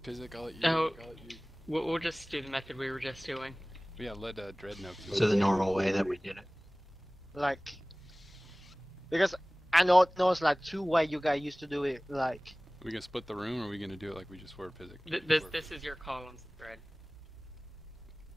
Physic, I'll let you. Oh. I'll let you We'll, we'll just do the method we were just doing. yeah, let uh, Dread know. So the normal way that we did it. Like, because I know knows like two way you guys used to do it. Like, we gonna split the room, or are we gonna do it like we just were Physic? Th- this this is your columns thread.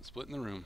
Splitting the room.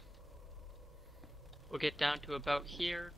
We'll get down to about here.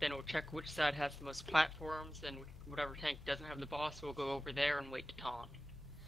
Then we'll check which side has the most platforms, and whatever tank doesn't have the boss, we'll go over there and wait to taunt.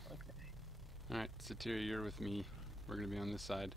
Okay. All right, Satira, you're with me. We're gonna be on this side.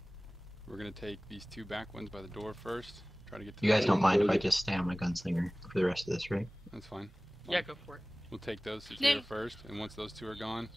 We're gonna take these two back ones by the door first. Try to get to. You the guys don't mind if I just stay on my gunslinger for the rest of this, right? That's fine. Yeah, go for it. We'll take those Satira first, and once those two are gone,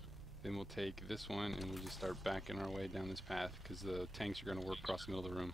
then we'll take this one, and we'll just start backing our way down this path, because the tanks are gonna work across the middle of the room.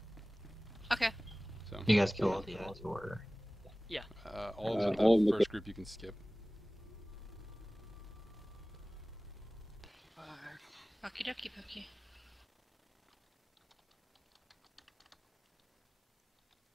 Okay. So, You guys kill all the ads or uh, all Uh, of the all of the- first group you can skip. Okie dokie pokey.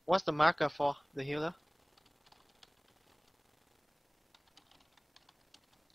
what's the marker for the healer?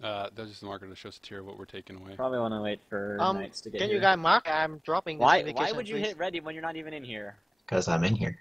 Uh, that's just the marker to show Satira what we're taking away. Probably want to wait for Um, Knights to get Can here. you guys mark? I'm dropping. the Why? Why would you please. hit ready when you're not even in here? because I'm in here.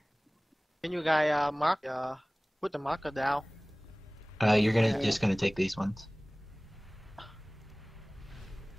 Can you guys uh, mark? Uh, put the marker down. Uh, you're gonna Yeah. just gonna take these ones.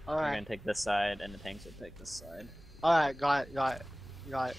All I'm gonna take this side, and the tanks will take this side. All right. Got it. Got it. Got it.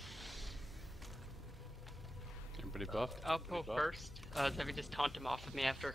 Everybody buffed? I'll pull Everybody buffed? first. Uh, Zephy just taunt him off of me after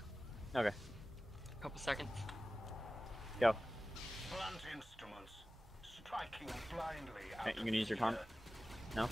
Okay. A couple seconds. Blunt instruments, striking blindly Okay, you of gonna use your taunt? No.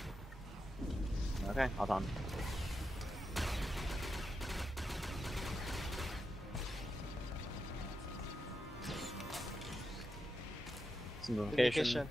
Okay, I'll taunt. Simplification. Simplification.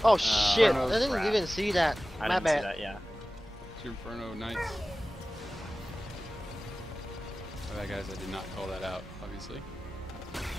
Crap! Oh uh, shit! no, I didn't crap. even see that. I My didn't bad. see that. Yeah. It's your Inferno Knights. Oh, Alright guys, I did not call that out, obviously.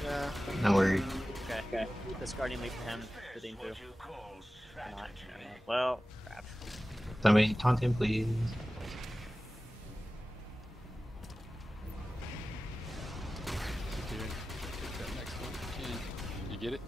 Yeah. No worry. Okay. Okay. Discarding leap for him. Is Fitting this too. what you call Not. Well, crap. Somebody taunt him, please. Here, take that next one. if you can. You get it?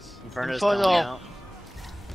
Nice. Inferno's Inferno. coming out.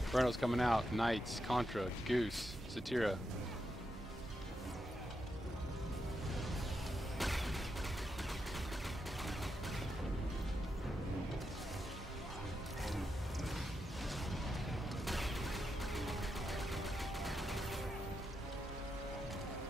Inferno's coming out. Knights, Contra, Goose, Satira.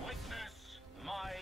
Witness my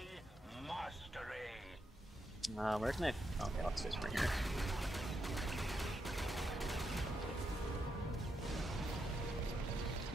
mastery. Uh, where can I?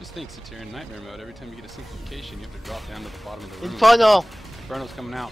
Just think, Satyr, in Nightmare mode, every time you get a simplification, you have to drop down to the bottom of the room. Inferno! Inferno's coming out.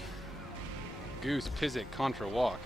Goose, Physic, Contra, Walk.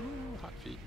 Ooh, hot feet.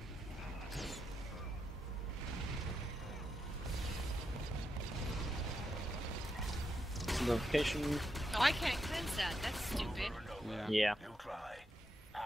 Simplification. Oh, I can't cleanse that. That's stupid. Yeah. Yeah. You try,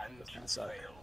and you kinda suck. fail.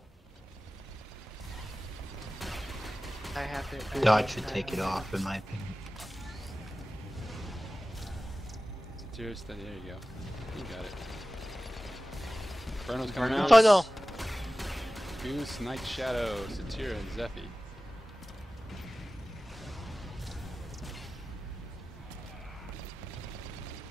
I have it. I Dodge should take have it off, in my opinion. Satyr, steady. There you go. You got it. Inferno's coming out. Inferno! Goose, Night Shadow, Satira, and Zephy.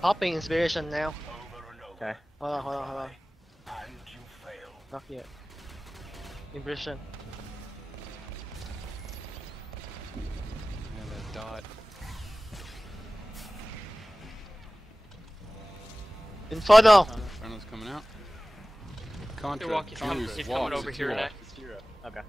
Popping inspiration now. Over and over, Okay. Hold on, hold on, hold on. and you fail. Not yet. Impression. Yeah, that dot. Inferno! Uh, Inferno's coming out. Contra, walk, he's coming- Goose, he's Walk, coming over here Satira. next. Okay.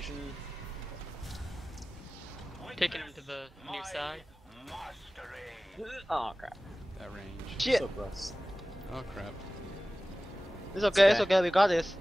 Simplification. Taking him to the new side. Oh crap. That range. Shit! So close. Oh crap. It's okay, it's okay. okay, we got this.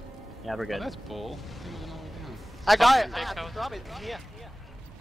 Yeah, we're Oh, good. that's bull. Thing went all the way down. I got it! Fucking I big have to house. drop it. Here, here.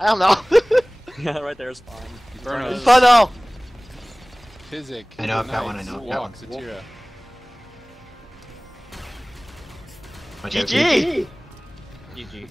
I don't know. yeah, right there is fine. Inferno. Inferno! Physic. I know, I've got one, I know, I've got Walk, one. Satira. Watch out, GG! GG. This was but a game.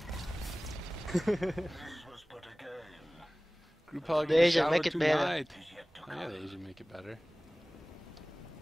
Group hug The in the Asian make it better. tonight. It is yet to Oh yeah, the Asian make it better.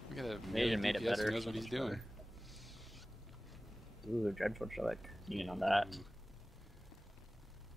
We got a The Asian made it DPS who better. knows what he's doing. Ooh, Dreadforge Relic. Union on that.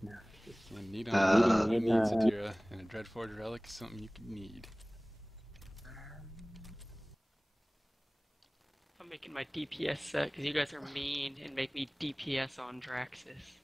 No. Yeah, need on Uh, you need uh, Satira, and a Dreadforge relic is something you can need. I'm making my DPS set because you guys are mean and make me DPS on Draxus.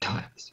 Don't.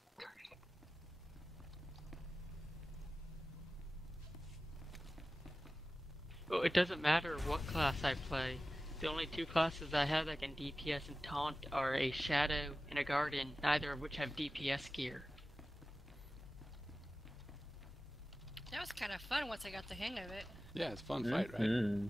Well, it doesn't matter what class I play. The only two classes I have that can DPS and taunt are a Shadow and a Guardian, neither of which have DPS gear. That was kind of fun once I got the hang of it. Yeah, it's a fun fight, right? Mm-hmm.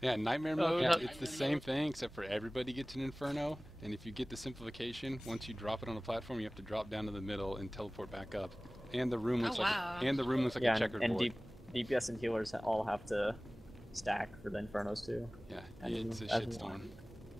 Yeah, Nightmare Oh, mode, yeah. it's the same thing except for everybody gets an Inferno, and if you get the simplification, once you drop it on a platform, you have to drop down to the middle and teleport back up. And the room Oh, looks like wow. a, and the room looks like yeah, a and, checkered and board. D- DPS and healers all have to stack for the Infernos too. yeah, and it's a as shitstorm.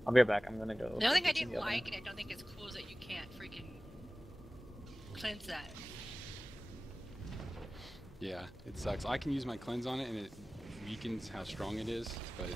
I'll be right back. I'm gonna go. The only thing I get some didn't like, and I don't think it's cool, is that you can't freaking cleanse that. Yeah, it sucks. I can use my cleanse on it, and it weakens how strong it is, but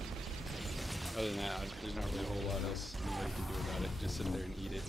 other than that, there's not really a whole lot else anybody can do about it. Just sit there and eat it.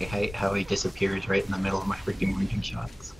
I hate how he disappears right in the middle of my freaking ranging shots.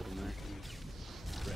Electronet up hold him there.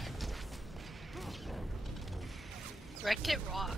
Wrecked. Wrecked it rock.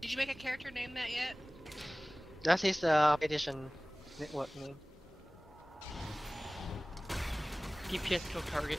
Did you make a character name that yet? That's his uh, petition network name. DPS kill target.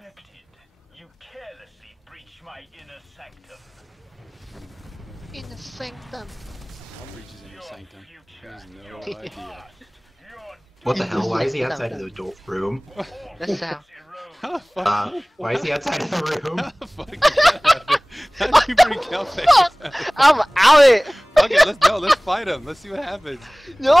He outside of the door room? That's how. How the fuck? Uh, why is he outside of the room? How the fuck that happen? How did you bring Calphayus? I'm out it. Okay, let's go. Let's fight him. Let's see what happens. No.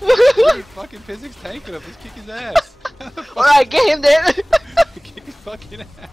Dude, fucking physics tanking him. Let's kick his ass. Alright, get him then. kick his fucking ass.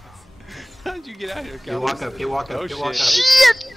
How did you get out of here, He walk Calphayus? up, he walk up, Oh he walk shit.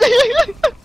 Shit.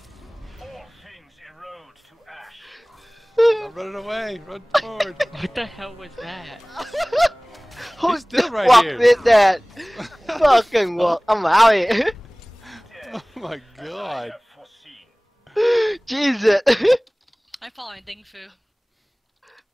I'm running away. Run forward. What the hell was that? Who He's still right fuck here. did that? Fucking well, I'm out it. Oh my god. Jesus. I'm following Ding Fu.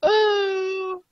oh.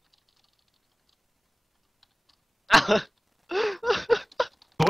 What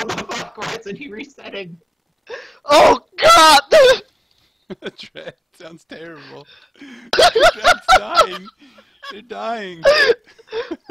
the fuck? Why isn't he resetting? oh God. Dread sounds terrible. Dread's dying. They're dying.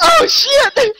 oh shit.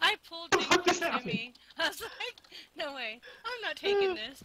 I pulled Ding Fu to me. I was like, no way. I'm not taking this.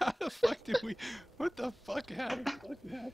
How the fuck did we? What the fuck happened? What the heck?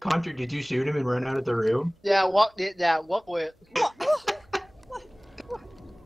Contra, did you shoot him and run out of the room? Yeah, what did that? What with?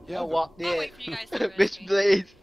Yeah, I but walked I'll in. wait for you guys Bitch, please.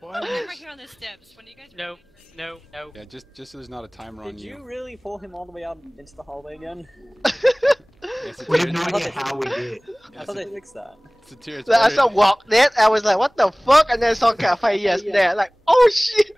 Why I'm would- right here on the steps. When you guys No, no, no. Yeah, just just so there's not a timer on you. Did you. you really pull him all the way out into the hallway again? Yeah, We have no Satir- idea how we did. yeah, I thought they fixed that. Satir, it's Like, I better- saw walk there. I was like, what the fuck? And then saw cafe yes there. Like, oh shit.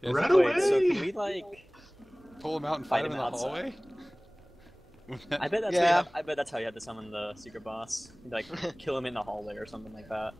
yeah, Run Satir, Wait, so can we like? Pull him out and fight Fight him in the outside. hallway. I bet that's Yeah. yeah. How, I bet that's how you had to summon the secret boss. Like kill him in the hallway or something like that.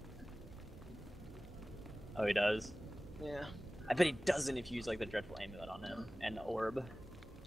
Oh, he does. Yeah. I bet he doesn't if you use like the dreadful amulet on him and the orb.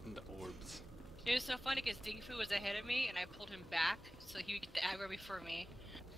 And the orbs. It was so funny because Dingfu was ahead of me and I pulled him back so he would get the aggro before me.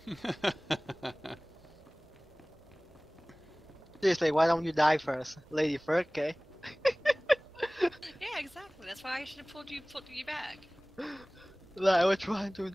Seriously, why don't you die first? Lady first, okay? Yeah, exactly. That's why I should have pulled you pulled you back. Like, I was trying to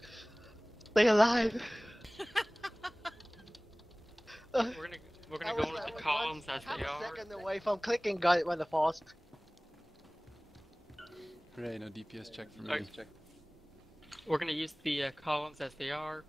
stay alive. We're gonna we're gonna was go like- with the columns one- as half they are. second away from clicking got it when the falls. Hooray, no DPS check for me. Alright. We're gonna use the uh, columns as they are.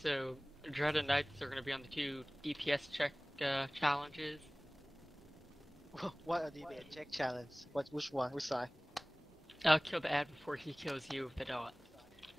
So Dread and Knights are gonna be on the two DPS check uh, challenges. what are the DPS check challenge? What? Which one? Which side? I'll kill the ad before he kills you with the dot.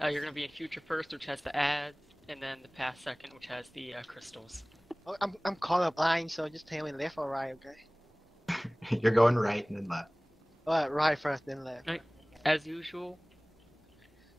Uh, you're gonna be in future first, which has the ads, and then the past second, which has the uh, crystals. Oh, I'm I'm colorblind, so just tell me left or right, okay? You're going right and then left. Alright, right first, then left. Right. As usual,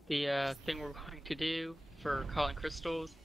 the uh, thing we're going to do for calling crystals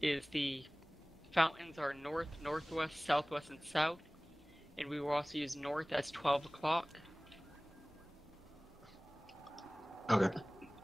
is the fountains are north, northwest, southwest, and south, and we will also use north as 12 o'clock. Okay.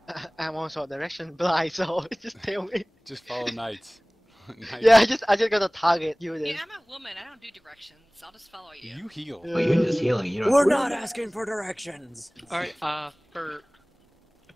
I'm also direction blind, so just tell me. Just follow knights. Knights. Yeah, I just I just got to target you then. Yeah, I'm a woman. I don't do directions. I'll just follow you. You heal. Yeah. Well, you're just healing. You don't. We're not asking for directions. All right. Uh, for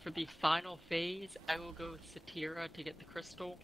for the final phase, I will go with Satira to get the crystal.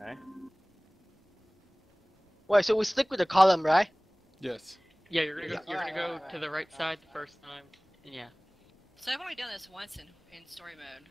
Okay. Wait, so we stick with the column, right? Yes. Yeah, you're gonna go, Yeah. you're gonna Alright, go alright, to the right side the first time. And yeah. So I've only done this once in, in story mode.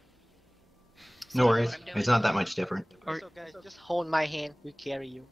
So No worries. what I'm doing. It's not that much different. Alright. It's okay. Just hold my hand. We carry you.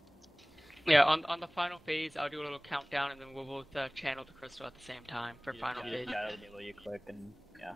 Yeah, on on the final phase, I'll do a little countdown, and then we'll both uh, channel the crystal at the same time for final yeah, phase. Yeah, that'll be where you click and yeah.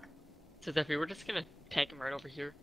So Zephyr, we're just gonna tank him right over here.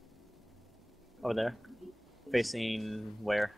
Over there. Facing where?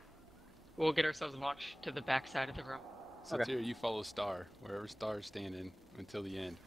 We'll get ourselves launched to the back side of the room. So Okay. here you follow Star, wherever Star's standing until the end.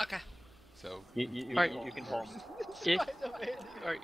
Okay. So You, you, you, Alright. you, you can hold. If alright,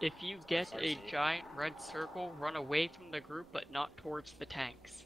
if you get a giant red circle, run away from the group, but not towards the tanks.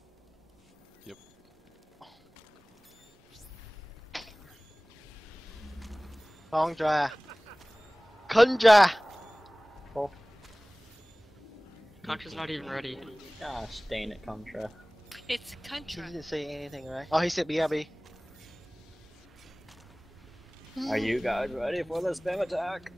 Yep. Kondra. Kondra. Contra's not even ready. Ah, Gosh, dang it, Contra. It's Contra. He didn't say anything, right? Oh, he said BRB. Hmm. Are you guys ready for the spam attack?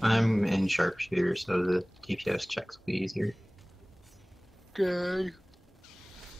I'm in sharpshooter, so the DPS checks will be easier. okay.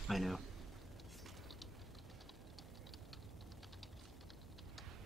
I know.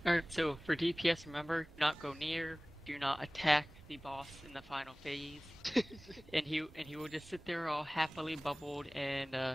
Alright, so for DPS, remember, do not go near, do not attack the boss in the final phase, and he and he will just sit there all happily bubbled and uh,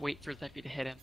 wait for Zephy to hit him.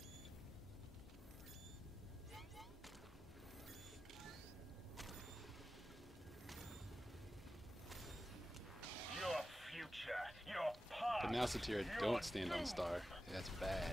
Your future, your past. But now Satira, don't stand on star. That's bad.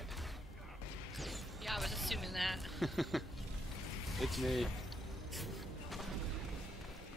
Yeah, I was assuming that. it's me.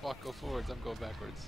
Walk, go forwards. I'm going backwards.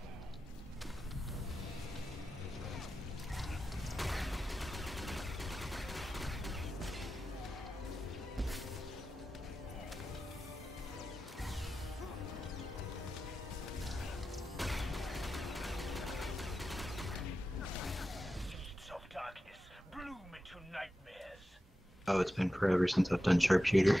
Forever since I've done sharpshooter.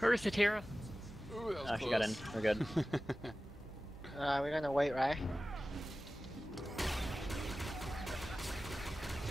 Hurry, Satira! Ooh, that Oh, she got in. We're good. Uh, we're gonna wait, right?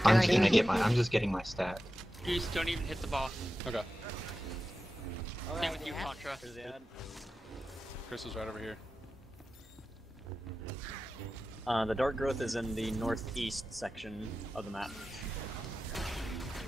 I'm just gonna get my. I'm just getting my stat. Goose, don't even hit the boss. okay. Same with you, Contra. Here's the ad. Crystal's right over here. Uh, the dark growth is in the northeast section of the map.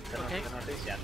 Is that Okay. Yeah.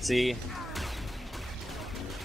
See,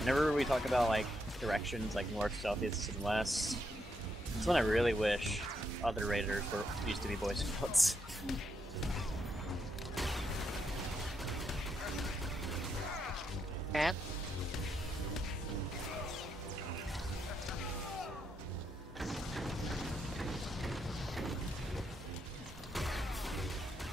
whenever we talk about like directions, like north, south, east, and west, that's when I really wish other raiders were used to be Boy Scouts. And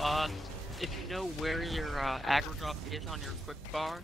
Also, uh, if you know where your uh, aggro drop is on your quick bar,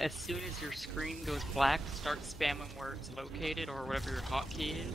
as soon as your screen goes black, start spamming where it's located or whatever your hotkey is,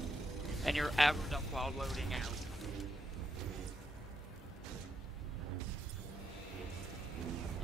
and your aggro dump while loading out.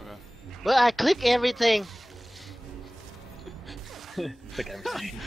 Okay. but I click everything. Click everything.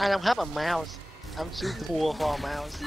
I don't have a mouse. I'm too poor for a mouse.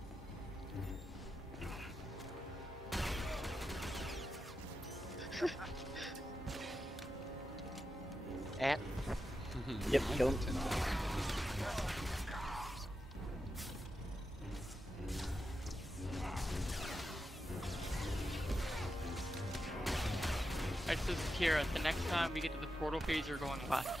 To the portal phase, you're going left.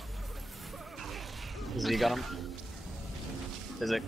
Z got him. Physic.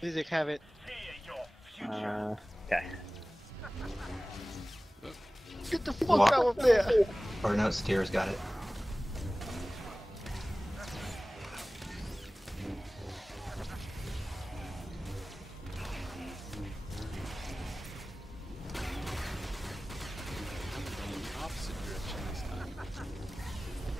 Physic have it. Uh, okay. Get the fuck Walk. out of there. Or no, Satira's got it.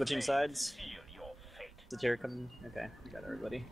Switching sides. The tier coming. Okay, we got everybody.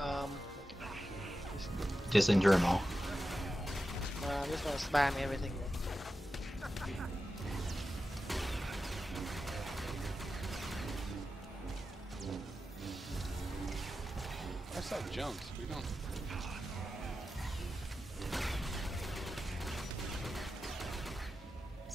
Um, Just endure them all. uh, I'm just gonna spam everything. I saw jumps. We don't.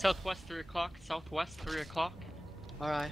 Southwest 3 o'clock, southwest 3 o'clock. Alright.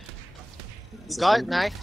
You got it, knife?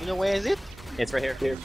You know where is it? It's right here. Here.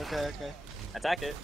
Okay, okay. Attack it.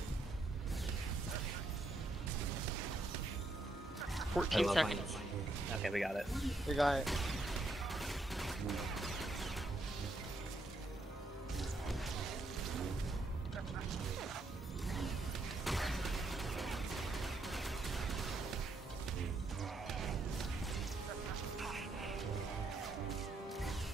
14 seconds. Okay, we got it. We got it.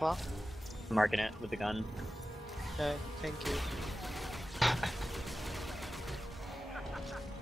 Now, 10 o'clock. Marking it with the gun. Okay, thank you.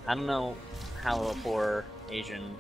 I don't know how a poor Asian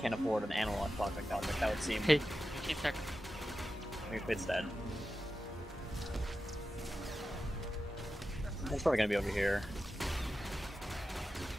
can afford an analog clock like that, but that would seem. Hey, 15 seconds. If it's dead. It's probably gonna be over here.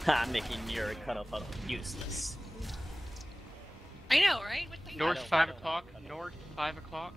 I'm making your cutoff huddle useless. I know, right? North, 5 o'clock, north, 5 o'clock.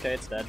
Okay, it's dead.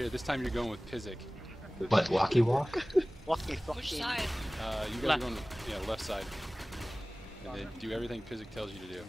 Alright, this time you're going with Pizik. What, walkie walk? Walkie Which side? Uh, you guys Left. are going, yeah, left side. And then do everything Pizik tells you to do.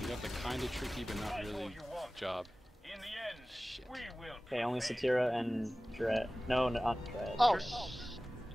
You got the kind of tricky but not really job. In the end, Shit. we will Okay, only. Satira and Dread. No, no, not Dread. Oh,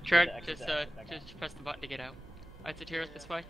Tread, Back, just, uh, just press the button to get out. Alright, Satira, this way.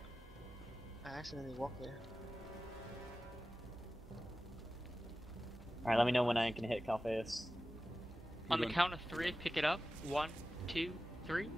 I accidentally walked there. Alright, let me know when I can hit Calphayus. On the count of three, pick it up. One, two, three.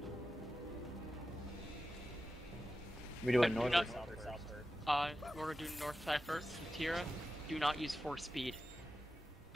We doing But north do or not- south or south first? Uh, we're gonna do north side first. Satira, do not use force speed.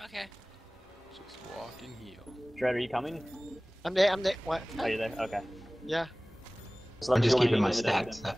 Okay. Just walk and heal. Dread, are you coming? I'm there, I'm there. What? Oh, you're there? Okay. Yeah. So I'm just keeping my and do that stats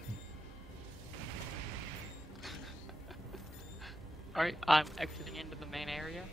Alright, I'm exiting into the main area.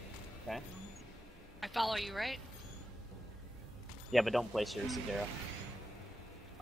Okay. I follow you, right? Yeah, but don't place your Satira.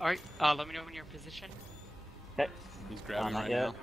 Alright, uh, let me know when you're in position. Okay. He's grabbing not right yet. now.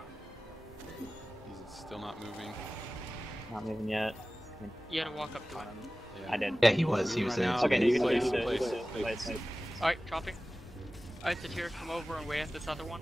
He's still not moving. Not moving yet. You gotta walk up to it. Yeah. I did. Yeah, he was. He was Right Okay, you can do Place, it. place. Alright, dropping. Alright, Satira, come over and wait at this other one.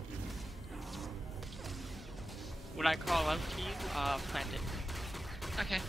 When I call out to you, uh, plant it. Okay.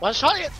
One shot it!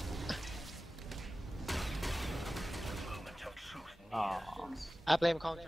Moment of truth Aw. I blame Contra.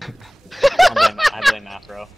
I blame, I blame Afro.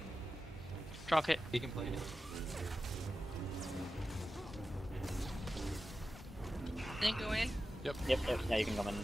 Drop it. He can play it. Then go in. Yep, yep, yeah, you can come in.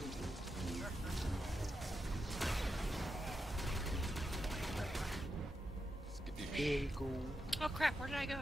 Oh crap, where did I go?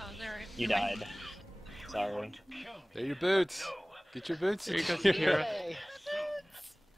Oh, there. You never mind. died. Sorry. There are your boots. Get your boots. There you go, Satira.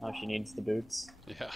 Oh, she needs the boots. Yeah.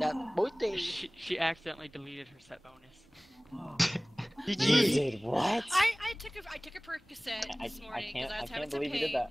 That booty. She, she accidentally deleted her set bonus. You GG. did what? I, I took a I took a Percocet I, this I morning can't, because I I was having can't some believe you did that.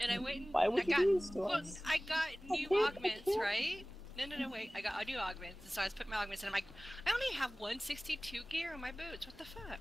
and I went. And Why would I you got, do this to well, us? I got new I augments, can't. right? No, no, no, wait. I got new augments, and so I was putting my augments, and I'm like, I only have 162 gear on my boots. What the fuck?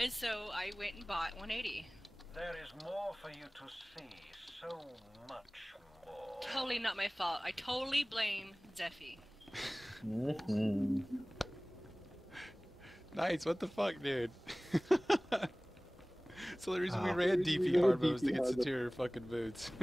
And so I went and bought 180. There is more for you to see. So much more. Totally not my fault. I totally blame Zephy. Nice. What the fuck, dude? so the reason we Oh. ran DP hard mode was to get Satira fucking boots.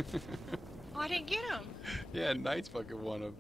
Oh, I didn't get them. yeah, Knights fucking won them.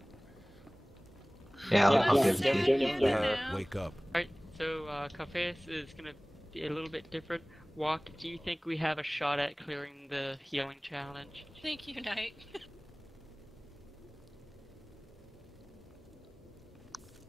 Yeah, I'll, Yeah, I'll yeah, give give- it to you. to her. Wake up. Alright, so uh, Calphayus is gonna be a little bit different. Walk, do you think we have a shot at clearing the healing challenge? Thank you, Knight.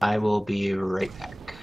I will be right back.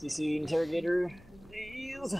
CC interrogator. Please.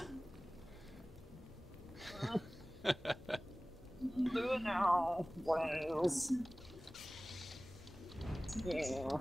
Do it now. What else? Yeah.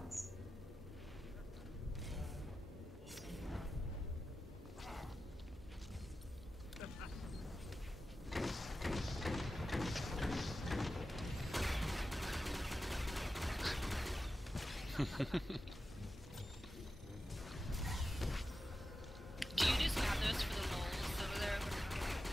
Do you just have those for the lols over there,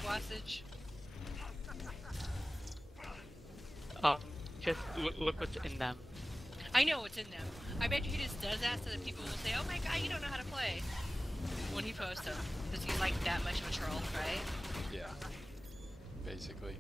Wasage? Um, just look, look what's in them. I know what's in them. I bet you he just does that so that people will say, "Oh my god, you don't know how to play," when he posts them, because he's like that much of a troll, right? Yeah. Basically.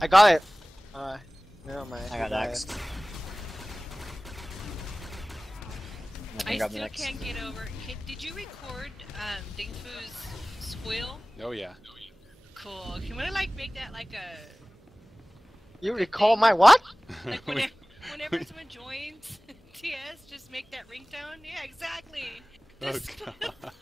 I got it. Alright. Never mind. I got it. next. I I can grab the still next. can't get over. Can, did you record um, Ding Fu's squeal? Oh yeah. Cool. Can we like make that like a You recall my what? like whenever, whenever someone joins TS, just make that ringtone? Yeah, exactly. oh Just- god.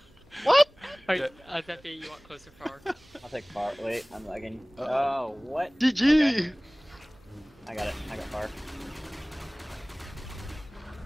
What? Alright, uh, Zephy, you want closer far? I'll take far. Wait, I'm lagging. Uh-oh. Oh, what? GG! I got it. I got far.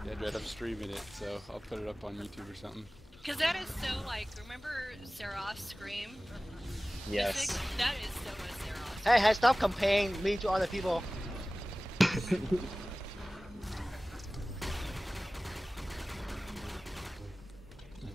Yeah, Dread, I'm streaming it, so I'll put it up on YouTube or something. Cause that is so like, remember Seraph Scream? Yes. Music? That is so a Seraph. Hey, hey, stop comparing me to other people.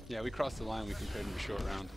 Yeah, we crossed the line. We compared him to short round.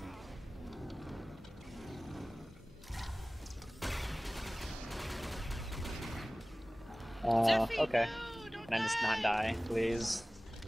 Uh, okay. no, don't Can I just not die, please?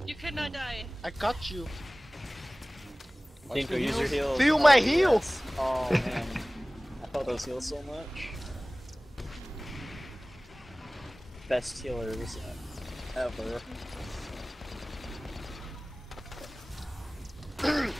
You cannot die. I got you. Watch Dinko, use your heals. heals. Feel Oh, my yes. heals! Oh man, I felt those heals so much. Best healers ever. Alright,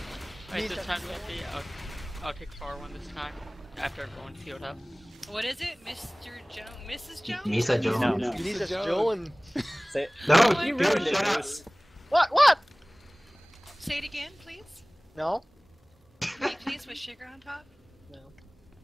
Need this that time, sword. Zephy, I'll, I'll take far one this time, after everyone's healed up. What is it, Mr. Jones? Mrs. Jones? Misa Jones. No, no. Lisa Jones. Jones. Say, No, Oh, you ruined it, shut up. Bruce. What? What? Say it again, please. No. Can you please with sugar on top? No.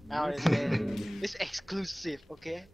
Now it's, uh, it's exclusive, okay?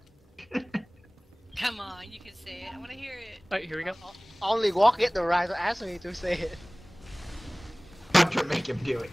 Come on, you can say it. I want to hear it. Alright, here we go. Only walk get the right to ask me to say it. I'm trying to make him do it.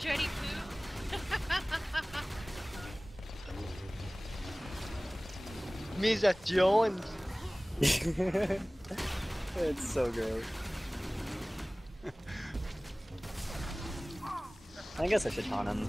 Jenny Poo? Misa Jones. it's so great. I guess I should taunt him.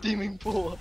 Demon Pool.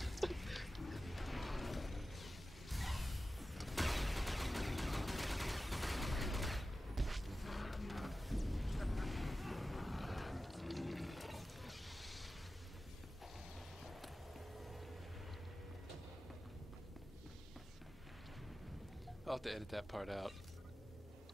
To edit that part out.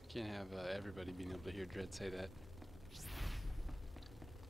Can't have uh, everybody being able to hear Dread say that.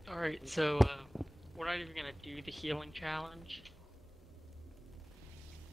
Alright, so, uh, we're not even gonna do the healing challenge.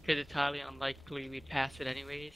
Because it's highly unlikely we'd pass it anyways.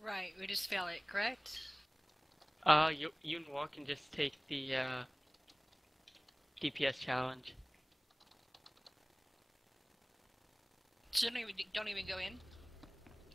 Right, we just fail it, correct? Uh, you, you and Walk can just take the, uh, DPS challenge. So don't even, don't even go in?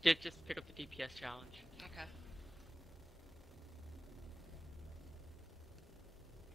Just, just pick up the DPS challenge. Okay.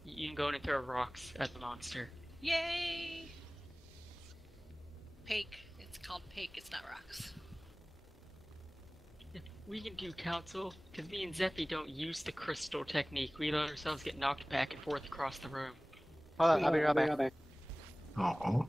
You you can go in and throw rocks at the monster. Yay! Pake. It's called Pake, it's not rocks. We can do council, because me and Zephy don't use the crystal technique. We let ourselves get knocked back and forth across the room. Hold on, I'll be right back. Oh.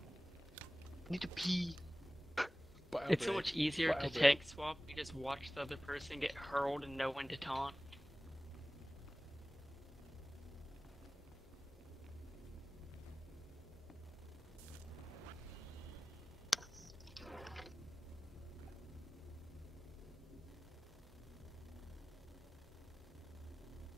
Need to pee. It's so much easier to tank swap. You just watch the other person get hurled and know when to taunt.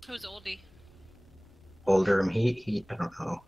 Who's oldie? Oldham, he he I don't know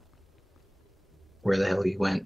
where the hell he went.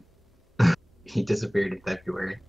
he disappeared in February.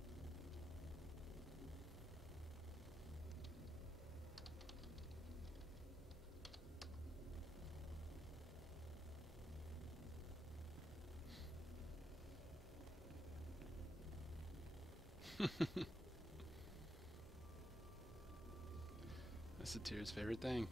That's the tear's favorite thing.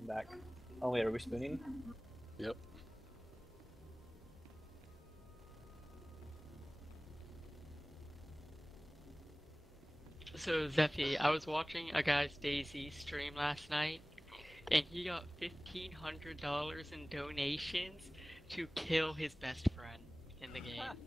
I'm back. Oh wait, are we spooning? Yep. So Zephy, I was watching a guy's DayZ stream last night, and he got fifteen hundred dollars in donations to kill his best friend in the game.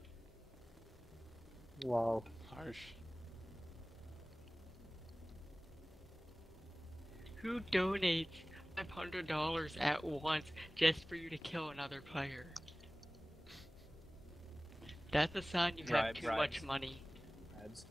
Wow. Harsh. Who donates five hundred dollars at once just for you to kill another player? That's a sign you have Bribe- too bribes. much money. Crabs.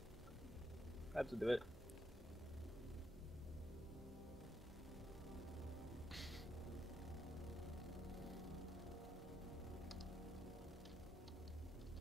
Crabs will do it.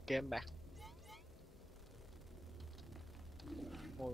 Get him back. All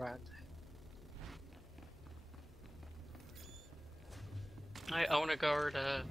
I own a guard. Uh,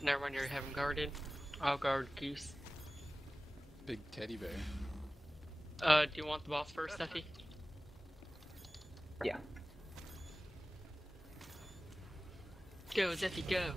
never mind, you have him guarded. I'll guard Goose. Big teddy bear. Uh, do you want the boss first, Steffi? Yeah. Go, Zephy, go.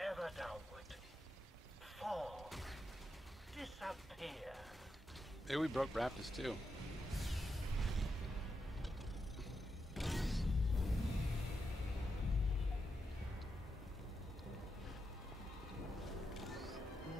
Ever downward. Fall. Disappear. Hey, we broke Raptus too.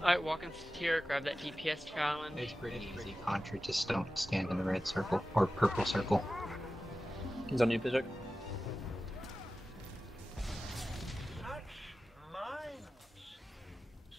Alright, walk into here, grab that DPS challenge. It's pretty easy. Contra, just don't stand in the red circle or purple circle. He's on you, Pizzook. Such minds.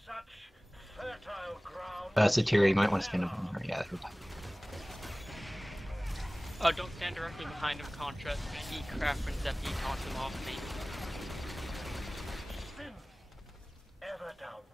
Such fertile ground. Uh, Satira, you might want to stand up on her. Yeah, that'll Oh, don't stand directly behind him, Contra. It's gonna eat crap when Zephy taunts him off me. Spin. Ever downward.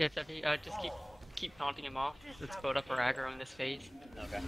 Yeah, Zephy, uh, just keep keep taunting him off. Let's build up our aggro in this phase. Okay.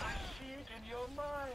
I see it in your mind.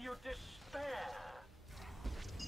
You despair.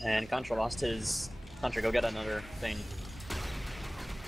And Contra lost his. Contra, go get another thing.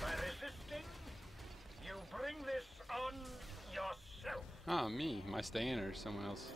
By resisting, you bring this on yourself. Oh, me. Am I staying or someone else?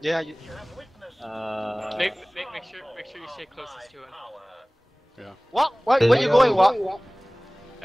Yeah, you, You have witnessed Uh. Make, make, make sure make sure you stay closest to him. power. Yeah. what? What? Where you going? What? Alright,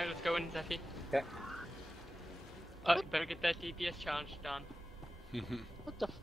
let's go in, Zephy. Okay. Uh, better get that DPS challenge done. What the? F-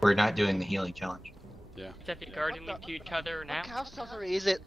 We're not doing the healing challenge. yeah. Zephy guarding What the- to each other now. what kind of suffer is it?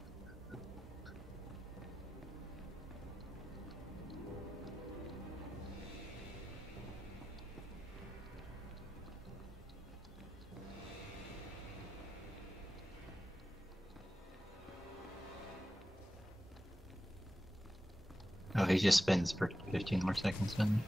He just spins for 15 more seconds then.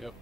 Yep.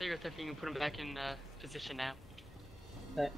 There you go, Zephy. You can put him back in uh, position now. Okay.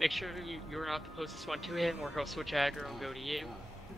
Make sure you, you're not the closest one to him, or he'll switch aggro and go to you.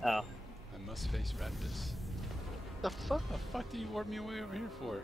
Oh. I must face Raptus. The fuck? What the fuck do you warp me away over here for?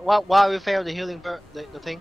Why? Why we failed the healing? Bir- the, the thing?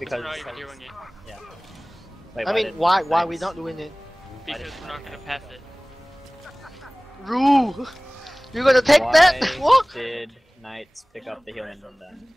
Because Because. we're not even doing it. Yeah. Wait, I mean, didn't why? Why we not doing it? Because we're not gonna pass it. Rule. You're gonna take why that? What? did Knights pick up the healing from them?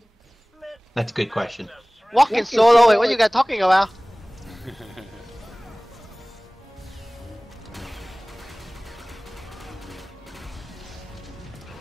That's a good question. Walking solo. Wait, what are you guys talking about?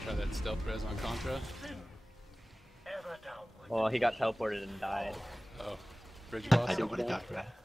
Try that stealth res on Contra. Ever. Well, he got teleported and died. Oh. Bridge boss? I don't want to talk about it.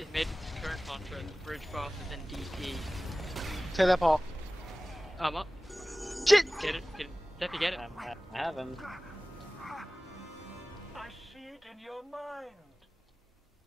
It made turn, Contra. The bridge boss is in DP. Teleport. I'm up. Shit! Get it, get it. Steffi, get it. I, I have him. I see it in your mind.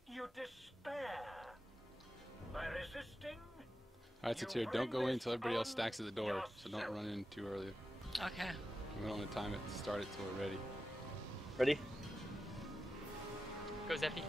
You despair. By resisting, Alright, so Tyr, don't go in until everybody else stacks at the door, so don't run in too early. Okay. We don't want to time it to start it till we're ready. Ready? Go, Zephy.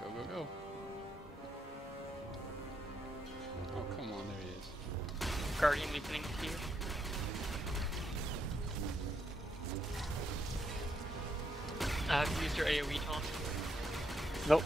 Go, go, go. Oh, come on, there he is. Guardian weakening here. Uh, have you used your AoE taunt? Nope.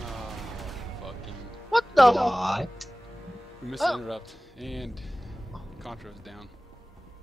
Oh, fucking. What the? What? We missed Oh. interrupt, and Contra was down.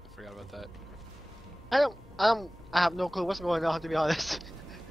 I forgot about that. I don't. I don't. I have no clue what's going on to be honest.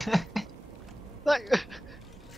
like,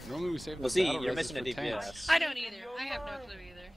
Normally we save the see, you're missing a for tanks. DPS. I don't either. I have no clue either.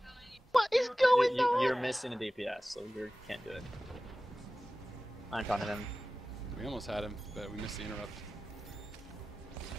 what is You, going you, on? you're missing a DPS, so you can't do it. I'm trying to him. We almost had him, but we missed the interrupt.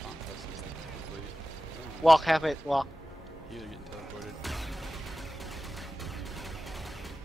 Conquest is complete. Walk, have it. Walk. Either getting teleported.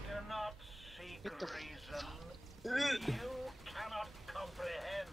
do not seek What the f- reason. you cannot comprehend.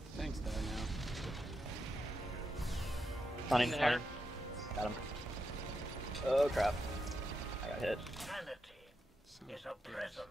Don't let the tanks die now. Hunting, There. Got him. Oh crap. I got hit. Sanity is a prison.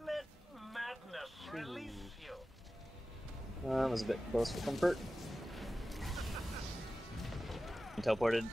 Let madness release you. Uh, that was a bit close for comfort. I'm teleported.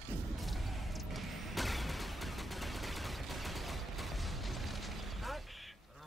Such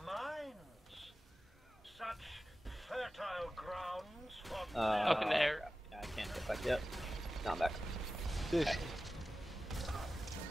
minds, such fertile grounds for Uh, Up in the air. crap. Yeah, I can't get back yet. Now I'm back. Dude.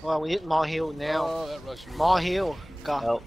Well, we hit more heal now. Oh, that rush move. More heal. God. Oh,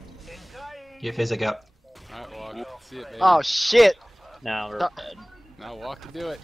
Get physic up. Alright, walk. See it, baby. Oh shit. now we're Uh, dead. Now walk and do it.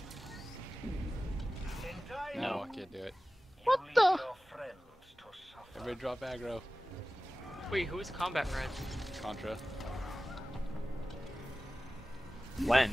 No. Now No. walk and do it. What the? your friends. Everybody drop aggro. Wait, who is combat red? Contra. When?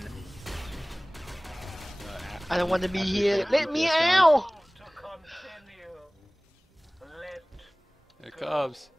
I don't want to be here. Let me out. To. Let Here it comes.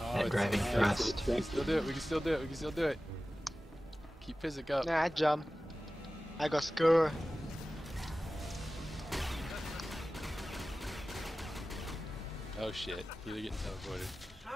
Oh, That it's driving nice. thrust. We can still do it. We can still do it. We can still do it. Keep physic up. Nah, I jump. I got scared. Oh shit. Healer getting teleported. such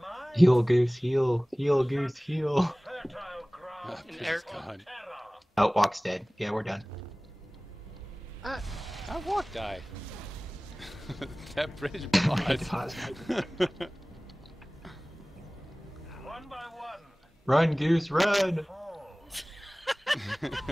minds, Heal, Goose, heal. Heal, Goose, heal. Fertile grounds In Physic air. gone. terror. Outwalk's dead. Yeah, we're done. i walk die? that bridge boss. Pause. One by one, Run, Goose, run!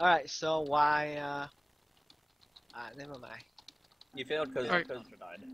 Alright, so why, uh. Ah, never mind. You failed because Alright. Contra died.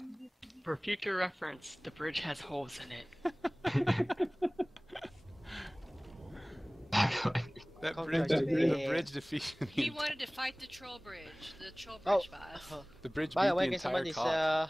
For future reference, the bridge has holes in it. that bridge, the bridge defeated He wanted to fight the troll bridge. The troll Oh. bridge boss. The bridge By beat the way, the can entire somebody cop. uh,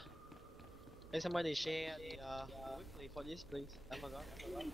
can somebody share the uh, weekly for this, please? I forgot. I forgot.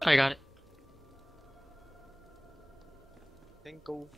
I got it. Thank you.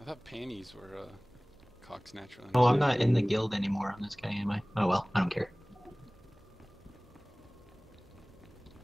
I thought panties were uh, Cock's natural. Oh, I'm not in the guild anymore on this guy, am I? Oh well, I don't care.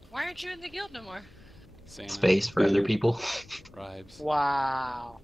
Why aren't you in the guild no more? Santa, Space for other people. Bribes. Wow.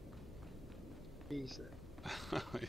Jesus.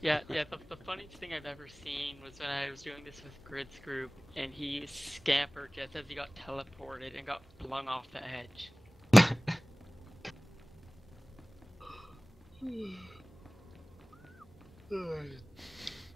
Yeah, yeah. The, the funniest thing I've ever seen was when I was doing this with Grid's group, and he scampered just as he got teleported and got flung off the edge.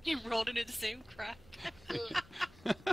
You rolled into the same crap.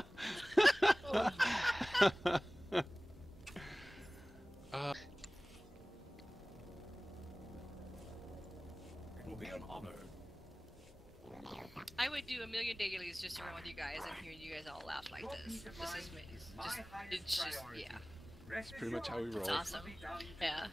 uh, It will be an honor. I would do a million dailies just to run with you guys and hear you guys all laugh like this. This is me. Just, it's just, yeah. That's pretty much how we roll. It's awesome. Yeah.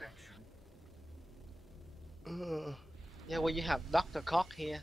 Yeah, well, you have Dr. Cock here.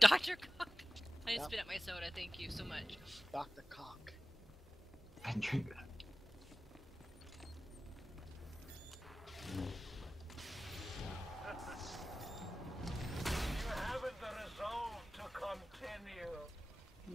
Dr. Cock! I yep. spit out my soda, thank you so much. Dr. Cock. I drink that.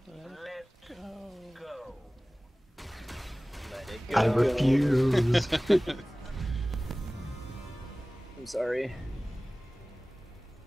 Let go. Let go. I refuse. I'm sorry.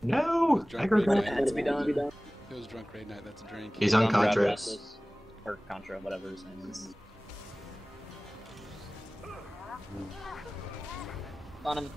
no! Drunk Raid. Night. Had to be done. It was drunk raid night. That's a drink. He's on Done, Contra. Or Contra, whatever his name is. On him.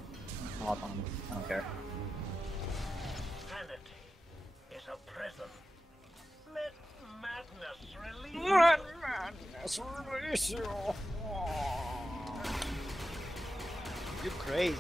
I'll hop on him. I don't care. Sanity is a prison. Let madness release you. You crazy.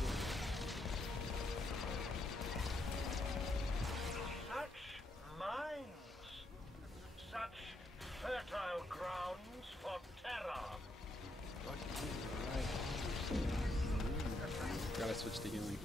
Gotta switch to healing.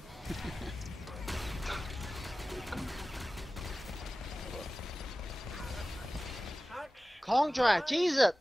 Such Contra, Jesus!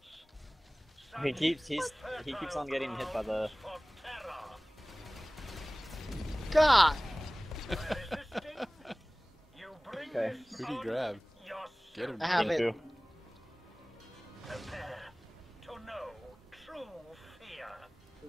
He keeps he's he keeps on getting hit by the for. God! By resisting, you bring Okay. Who'd he on grab? Get him. I have it. Infu. Prepare to know true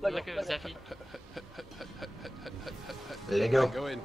fear. Look at There you go. Go in.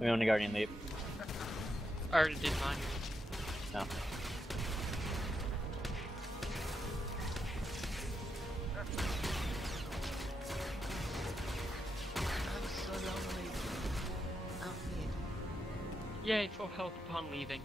We only Guardian Leap. I already did mine. No. I'm so lonely. I'm here. Yay, full health upon leaving.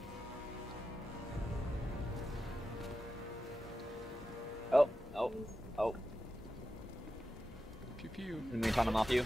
Taunt him off you.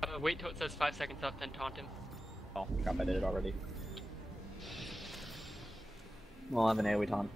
Uh, wait till it says 5 seconds left, then taunt him. Oh, crap, I did it already. We'll have an AoE taunt.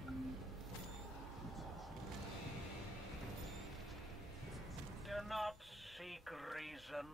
Do not seek reason.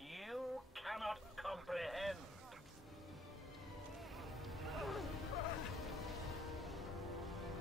You cannot comprehend.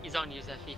He's on you, Zephy.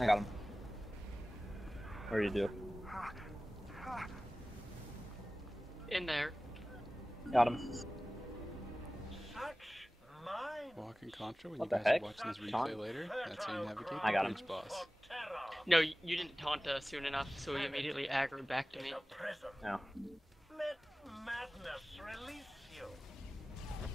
I got him. What do you do? In there. Got him. Such mind. Walking Contra when What you guys heck? watch this Taunt? replay later. That's how you navigate I got the him. boss. No, you didn't taunt us soon enough, so he immediately aggroed back to me. No. Let madness release you.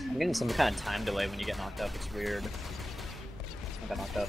I'm getting some kind of time delay when you get knocked up. It's weird. I got knocked up.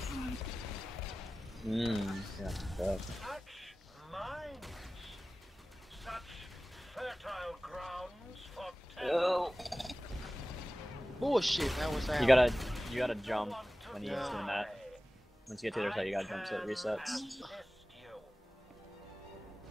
Mmm. Yeah, knocked up. Such minds. Such fertile grounds for terror. Bullshit, that was out. You gotta, you gotta jump when he's Yeah. doing that. Once you get to the other side, you gotta jump so it resets. Assist you.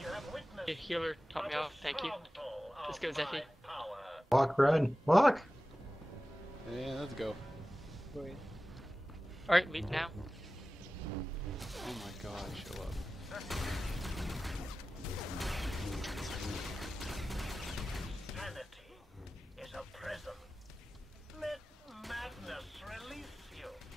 You have witnessed The healer taught me off, thank you. Let's go, Zephy. Walk, run, walk! Yeah, let's go. Alright, leap now. Oh my god, show up.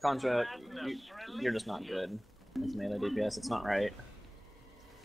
Contra, you, you're just not good. It's melee DPS. It's not right.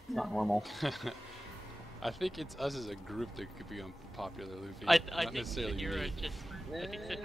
It's not normal. I think it's us as a group that could be unpopular, Luffy. I, I not think necessarily you're me. just. I think that,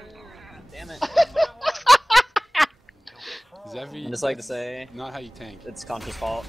Damn it. Zephy, I just like to say, not how you tank. it's Contra's fault.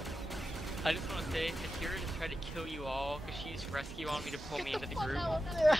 I just want to say, Akira just tried to kill you all because she used rescue on me to pull me into the group.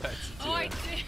That's Oh, I did.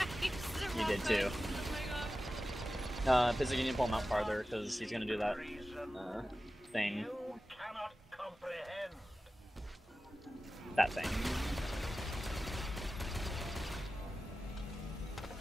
I You did too. Uh, Physic, need to pull him out farther, because he's gonna do that, uh, thing. That thing.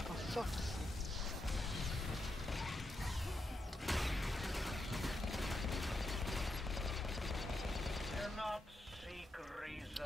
Oh, fuck.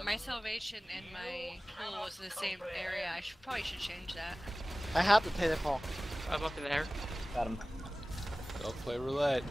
My salvation and my pool was in the same area. I should probably should change that. I have the pinnacle. I'm up in there. Got him. Don't play roulette.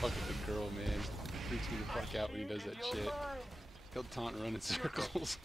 Fuck the girl, man. Freaks me the fuck out when he does that shit. He'll taunt and run in circles.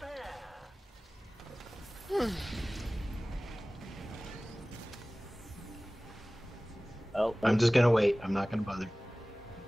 Oh, I'm just gonna wait. I'm not gonna bother.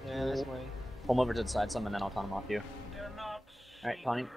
Yeah, that's way. pull him over to the side some and then I'll taunt him off you. Alright, taunting.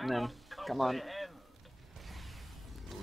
And then, come on.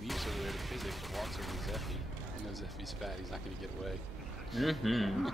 Leaves over there to Physic's, walks over to Zephy. He knows Zephy's fat, he's not gonna get away. Mm-hmm.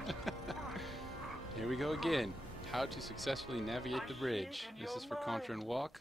Here we go again. How to successfully navigate the bridge. This is for Contra and Walk.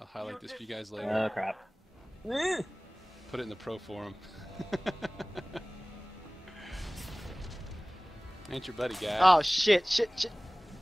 I'll highlight this for you guys later. Oh, crap. Put it in the pro forum. Ain't your buddy, guy. Oh shit, shit, shit.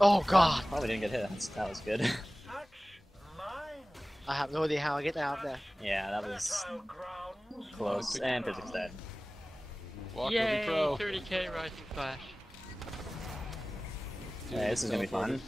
Oh god. Probably didn't get hit. That's, that was good. I have no idea how I get out there. yeah, that was close. And Physic's dead. Walk Yay! pro. 30k Rising Flash. Dude, Yeah, this is gonna be fun.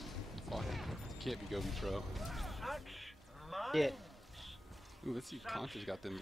Fuck. Can't be Gobi Pro. Yeah. Ooh, let's see if Contra's got them,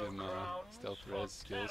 them uh, stealth res skills.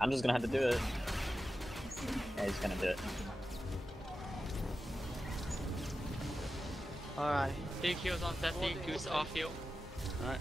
I'm just gonna have to do it. Yeah, he's gonna do it. Alright. Big heals on Zephy, Goose off heal. Alright.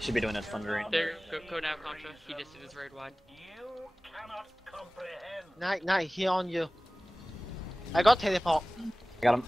Should be doing that thundering. There, go, go now, Contra. He just did his raid wide. You cannot comprehend. Night, night, he on you. I got teleport. I got him.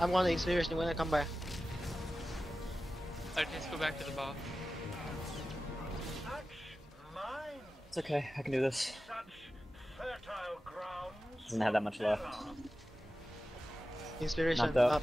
I'm gonna experience when I come back. I just go back to the boss. It's okay. I can do this. Doesn't have that much left. Inspiration Knocked up.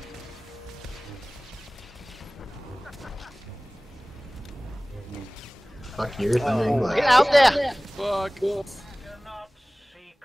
Fuck you, thundering blast. Get out there! Fuck!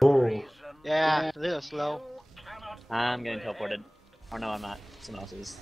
Oh. Yeah, a little slow. I'm getting teleported. Or no, I'm not. Someone else is.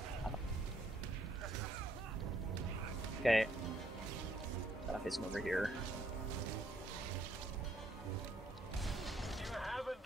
Okay. Gotta face him over here.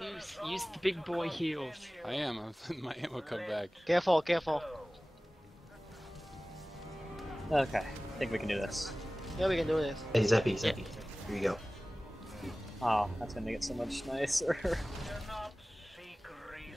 Use, use the big boy heals. I am. I'm letting my ammo come back. Careful, careful. Okay. I think we can do this. Yeah, we can do this. Hey, Zephy, Zephy. Here you go. Oh, that's gonna make it so much nicer.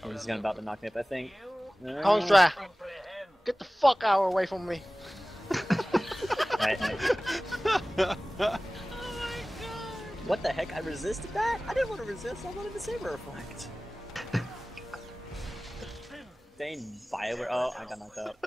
oh, he's gonna about to knock me up, I think. Uh, Contra! Get the fuck out away from me. Right, right. What the heck? I resisted that? I didn't want to resist. I wanted to saber reflect. Dang, Bioware. Oh, I got knocked out.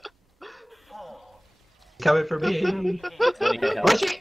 Coming for me. 20k. Watch it.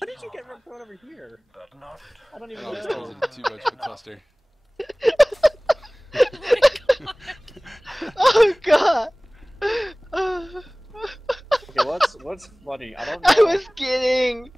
How did you get thrown over here? I don't even Oh, know. this goes in too much of a cluster. Oh god! Uh, Okay, what's what's funny? I don't know. I was kidding!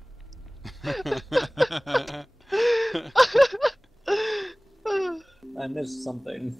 I missed something.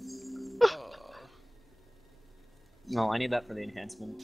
oh. No, I need that for the enhancement.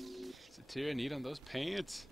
Satira, need on those pants?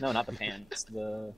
No, not the pants. The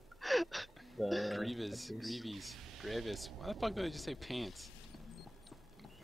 the Grievous, headpiece. Grievies, Gravis. Why the fuck did I just say pants?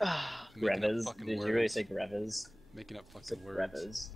Ah, Making up Greves. fucking Did you really say Greves? Making up fucking words. Greves.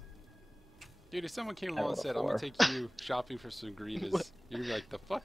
Dude, if someone came along and wrote a said, I'm gonna take you shopping for some Grievous, you're gonna be like, the fuck?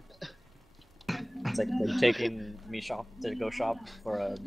It's like they're taking me shop to go shop for a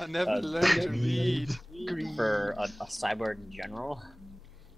I never Uh, learned to read. for a, a cyborg in general.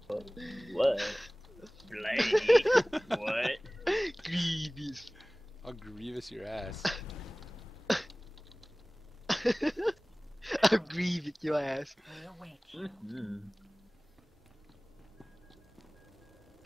What? What? Blade. what? Grievous. I'll Grievous your ass. Agree with your ass. Mm-hmm.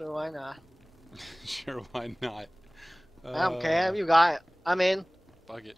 So why not? sure, why not? I don't Uh, care. You got it. I'm in. Fuck it.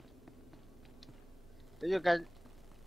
If you guys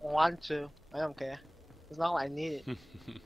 want to, I don't care. It's not like I need it.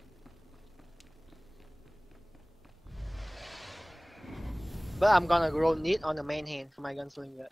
But I'm gonna grow neat on the main hand for my gunslinger.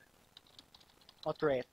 Or threat.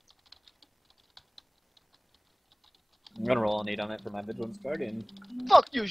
I'm gonna roll a need on it for my Vigilance Guardian. Fuck you!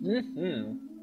Mm-hmm.